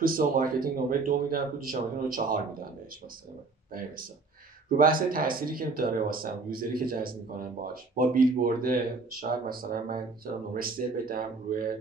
تو SEO marketing نمره دو میدم تو دیجیتال رو چهار میدم بهش مثلا. برای مثال. رو بحث تأثیری که داره واسم user ی که جذب می‌کنم باش با بیلبورده شاید مثلا من نمره سه بدم روی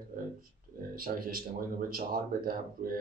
شبکه اجتماعی نمره چهار بدم روی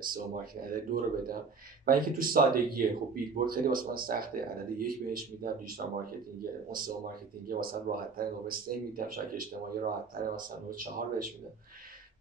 SEO marketing عدد دو رو بدم. و اینکه تو سادگیه. خب بیلبورد خیلی واسه من سخته. عدد یک بهش میدم digital marketing اون SEO marketing واسه راحت تر نمره سه میدم شبکه اجتماعی راحت تر مثلا نمره چهار بهش میدم.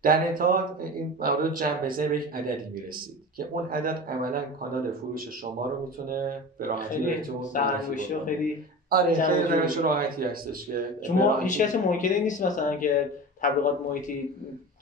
در انتها این موارد جمع بزنی به یک عددی می‌رسید که اون عدد عملا کانال فروش شما رو می‌تونه به راحتی و خیلی آره خیلی روش راحتی هستش که چون ما هیچ کسی ممکنه نیست مثلا که تبلیغات محیطی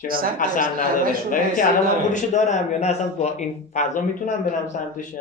اثر نداره؟ ولی که الان من پولشو دارم یا نه؟ اصلا با این فضا می‌تونم برم سمتش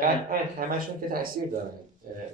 همشون که تاثیر دارن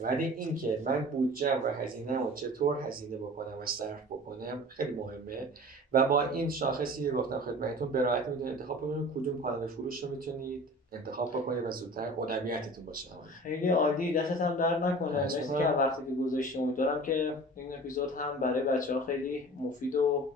ولی اینکه من بودجه و هزینه و چطور هزینه بکنم و صرف بکنم خیلی مهمه. و با این شاخصی که گفتم خدمتتون به راحتی می‌تونید انتخاب بکنید کدوم کانال فروش رو می‌تونید انتخاب بکنید و زودتر اولویتتون باشه. خیلی عالی دستت هم در نکنه مرسی که وقتی که گذاشتی. امیدوارم که این اپیزود هم برای بچه ها خیلی مفید و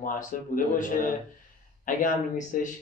موثر بوده باشه. اگه هم نیستش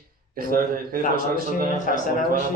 خیلی خوشحال شدم. خسته نباشید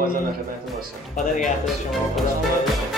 خدا نگهدار شما.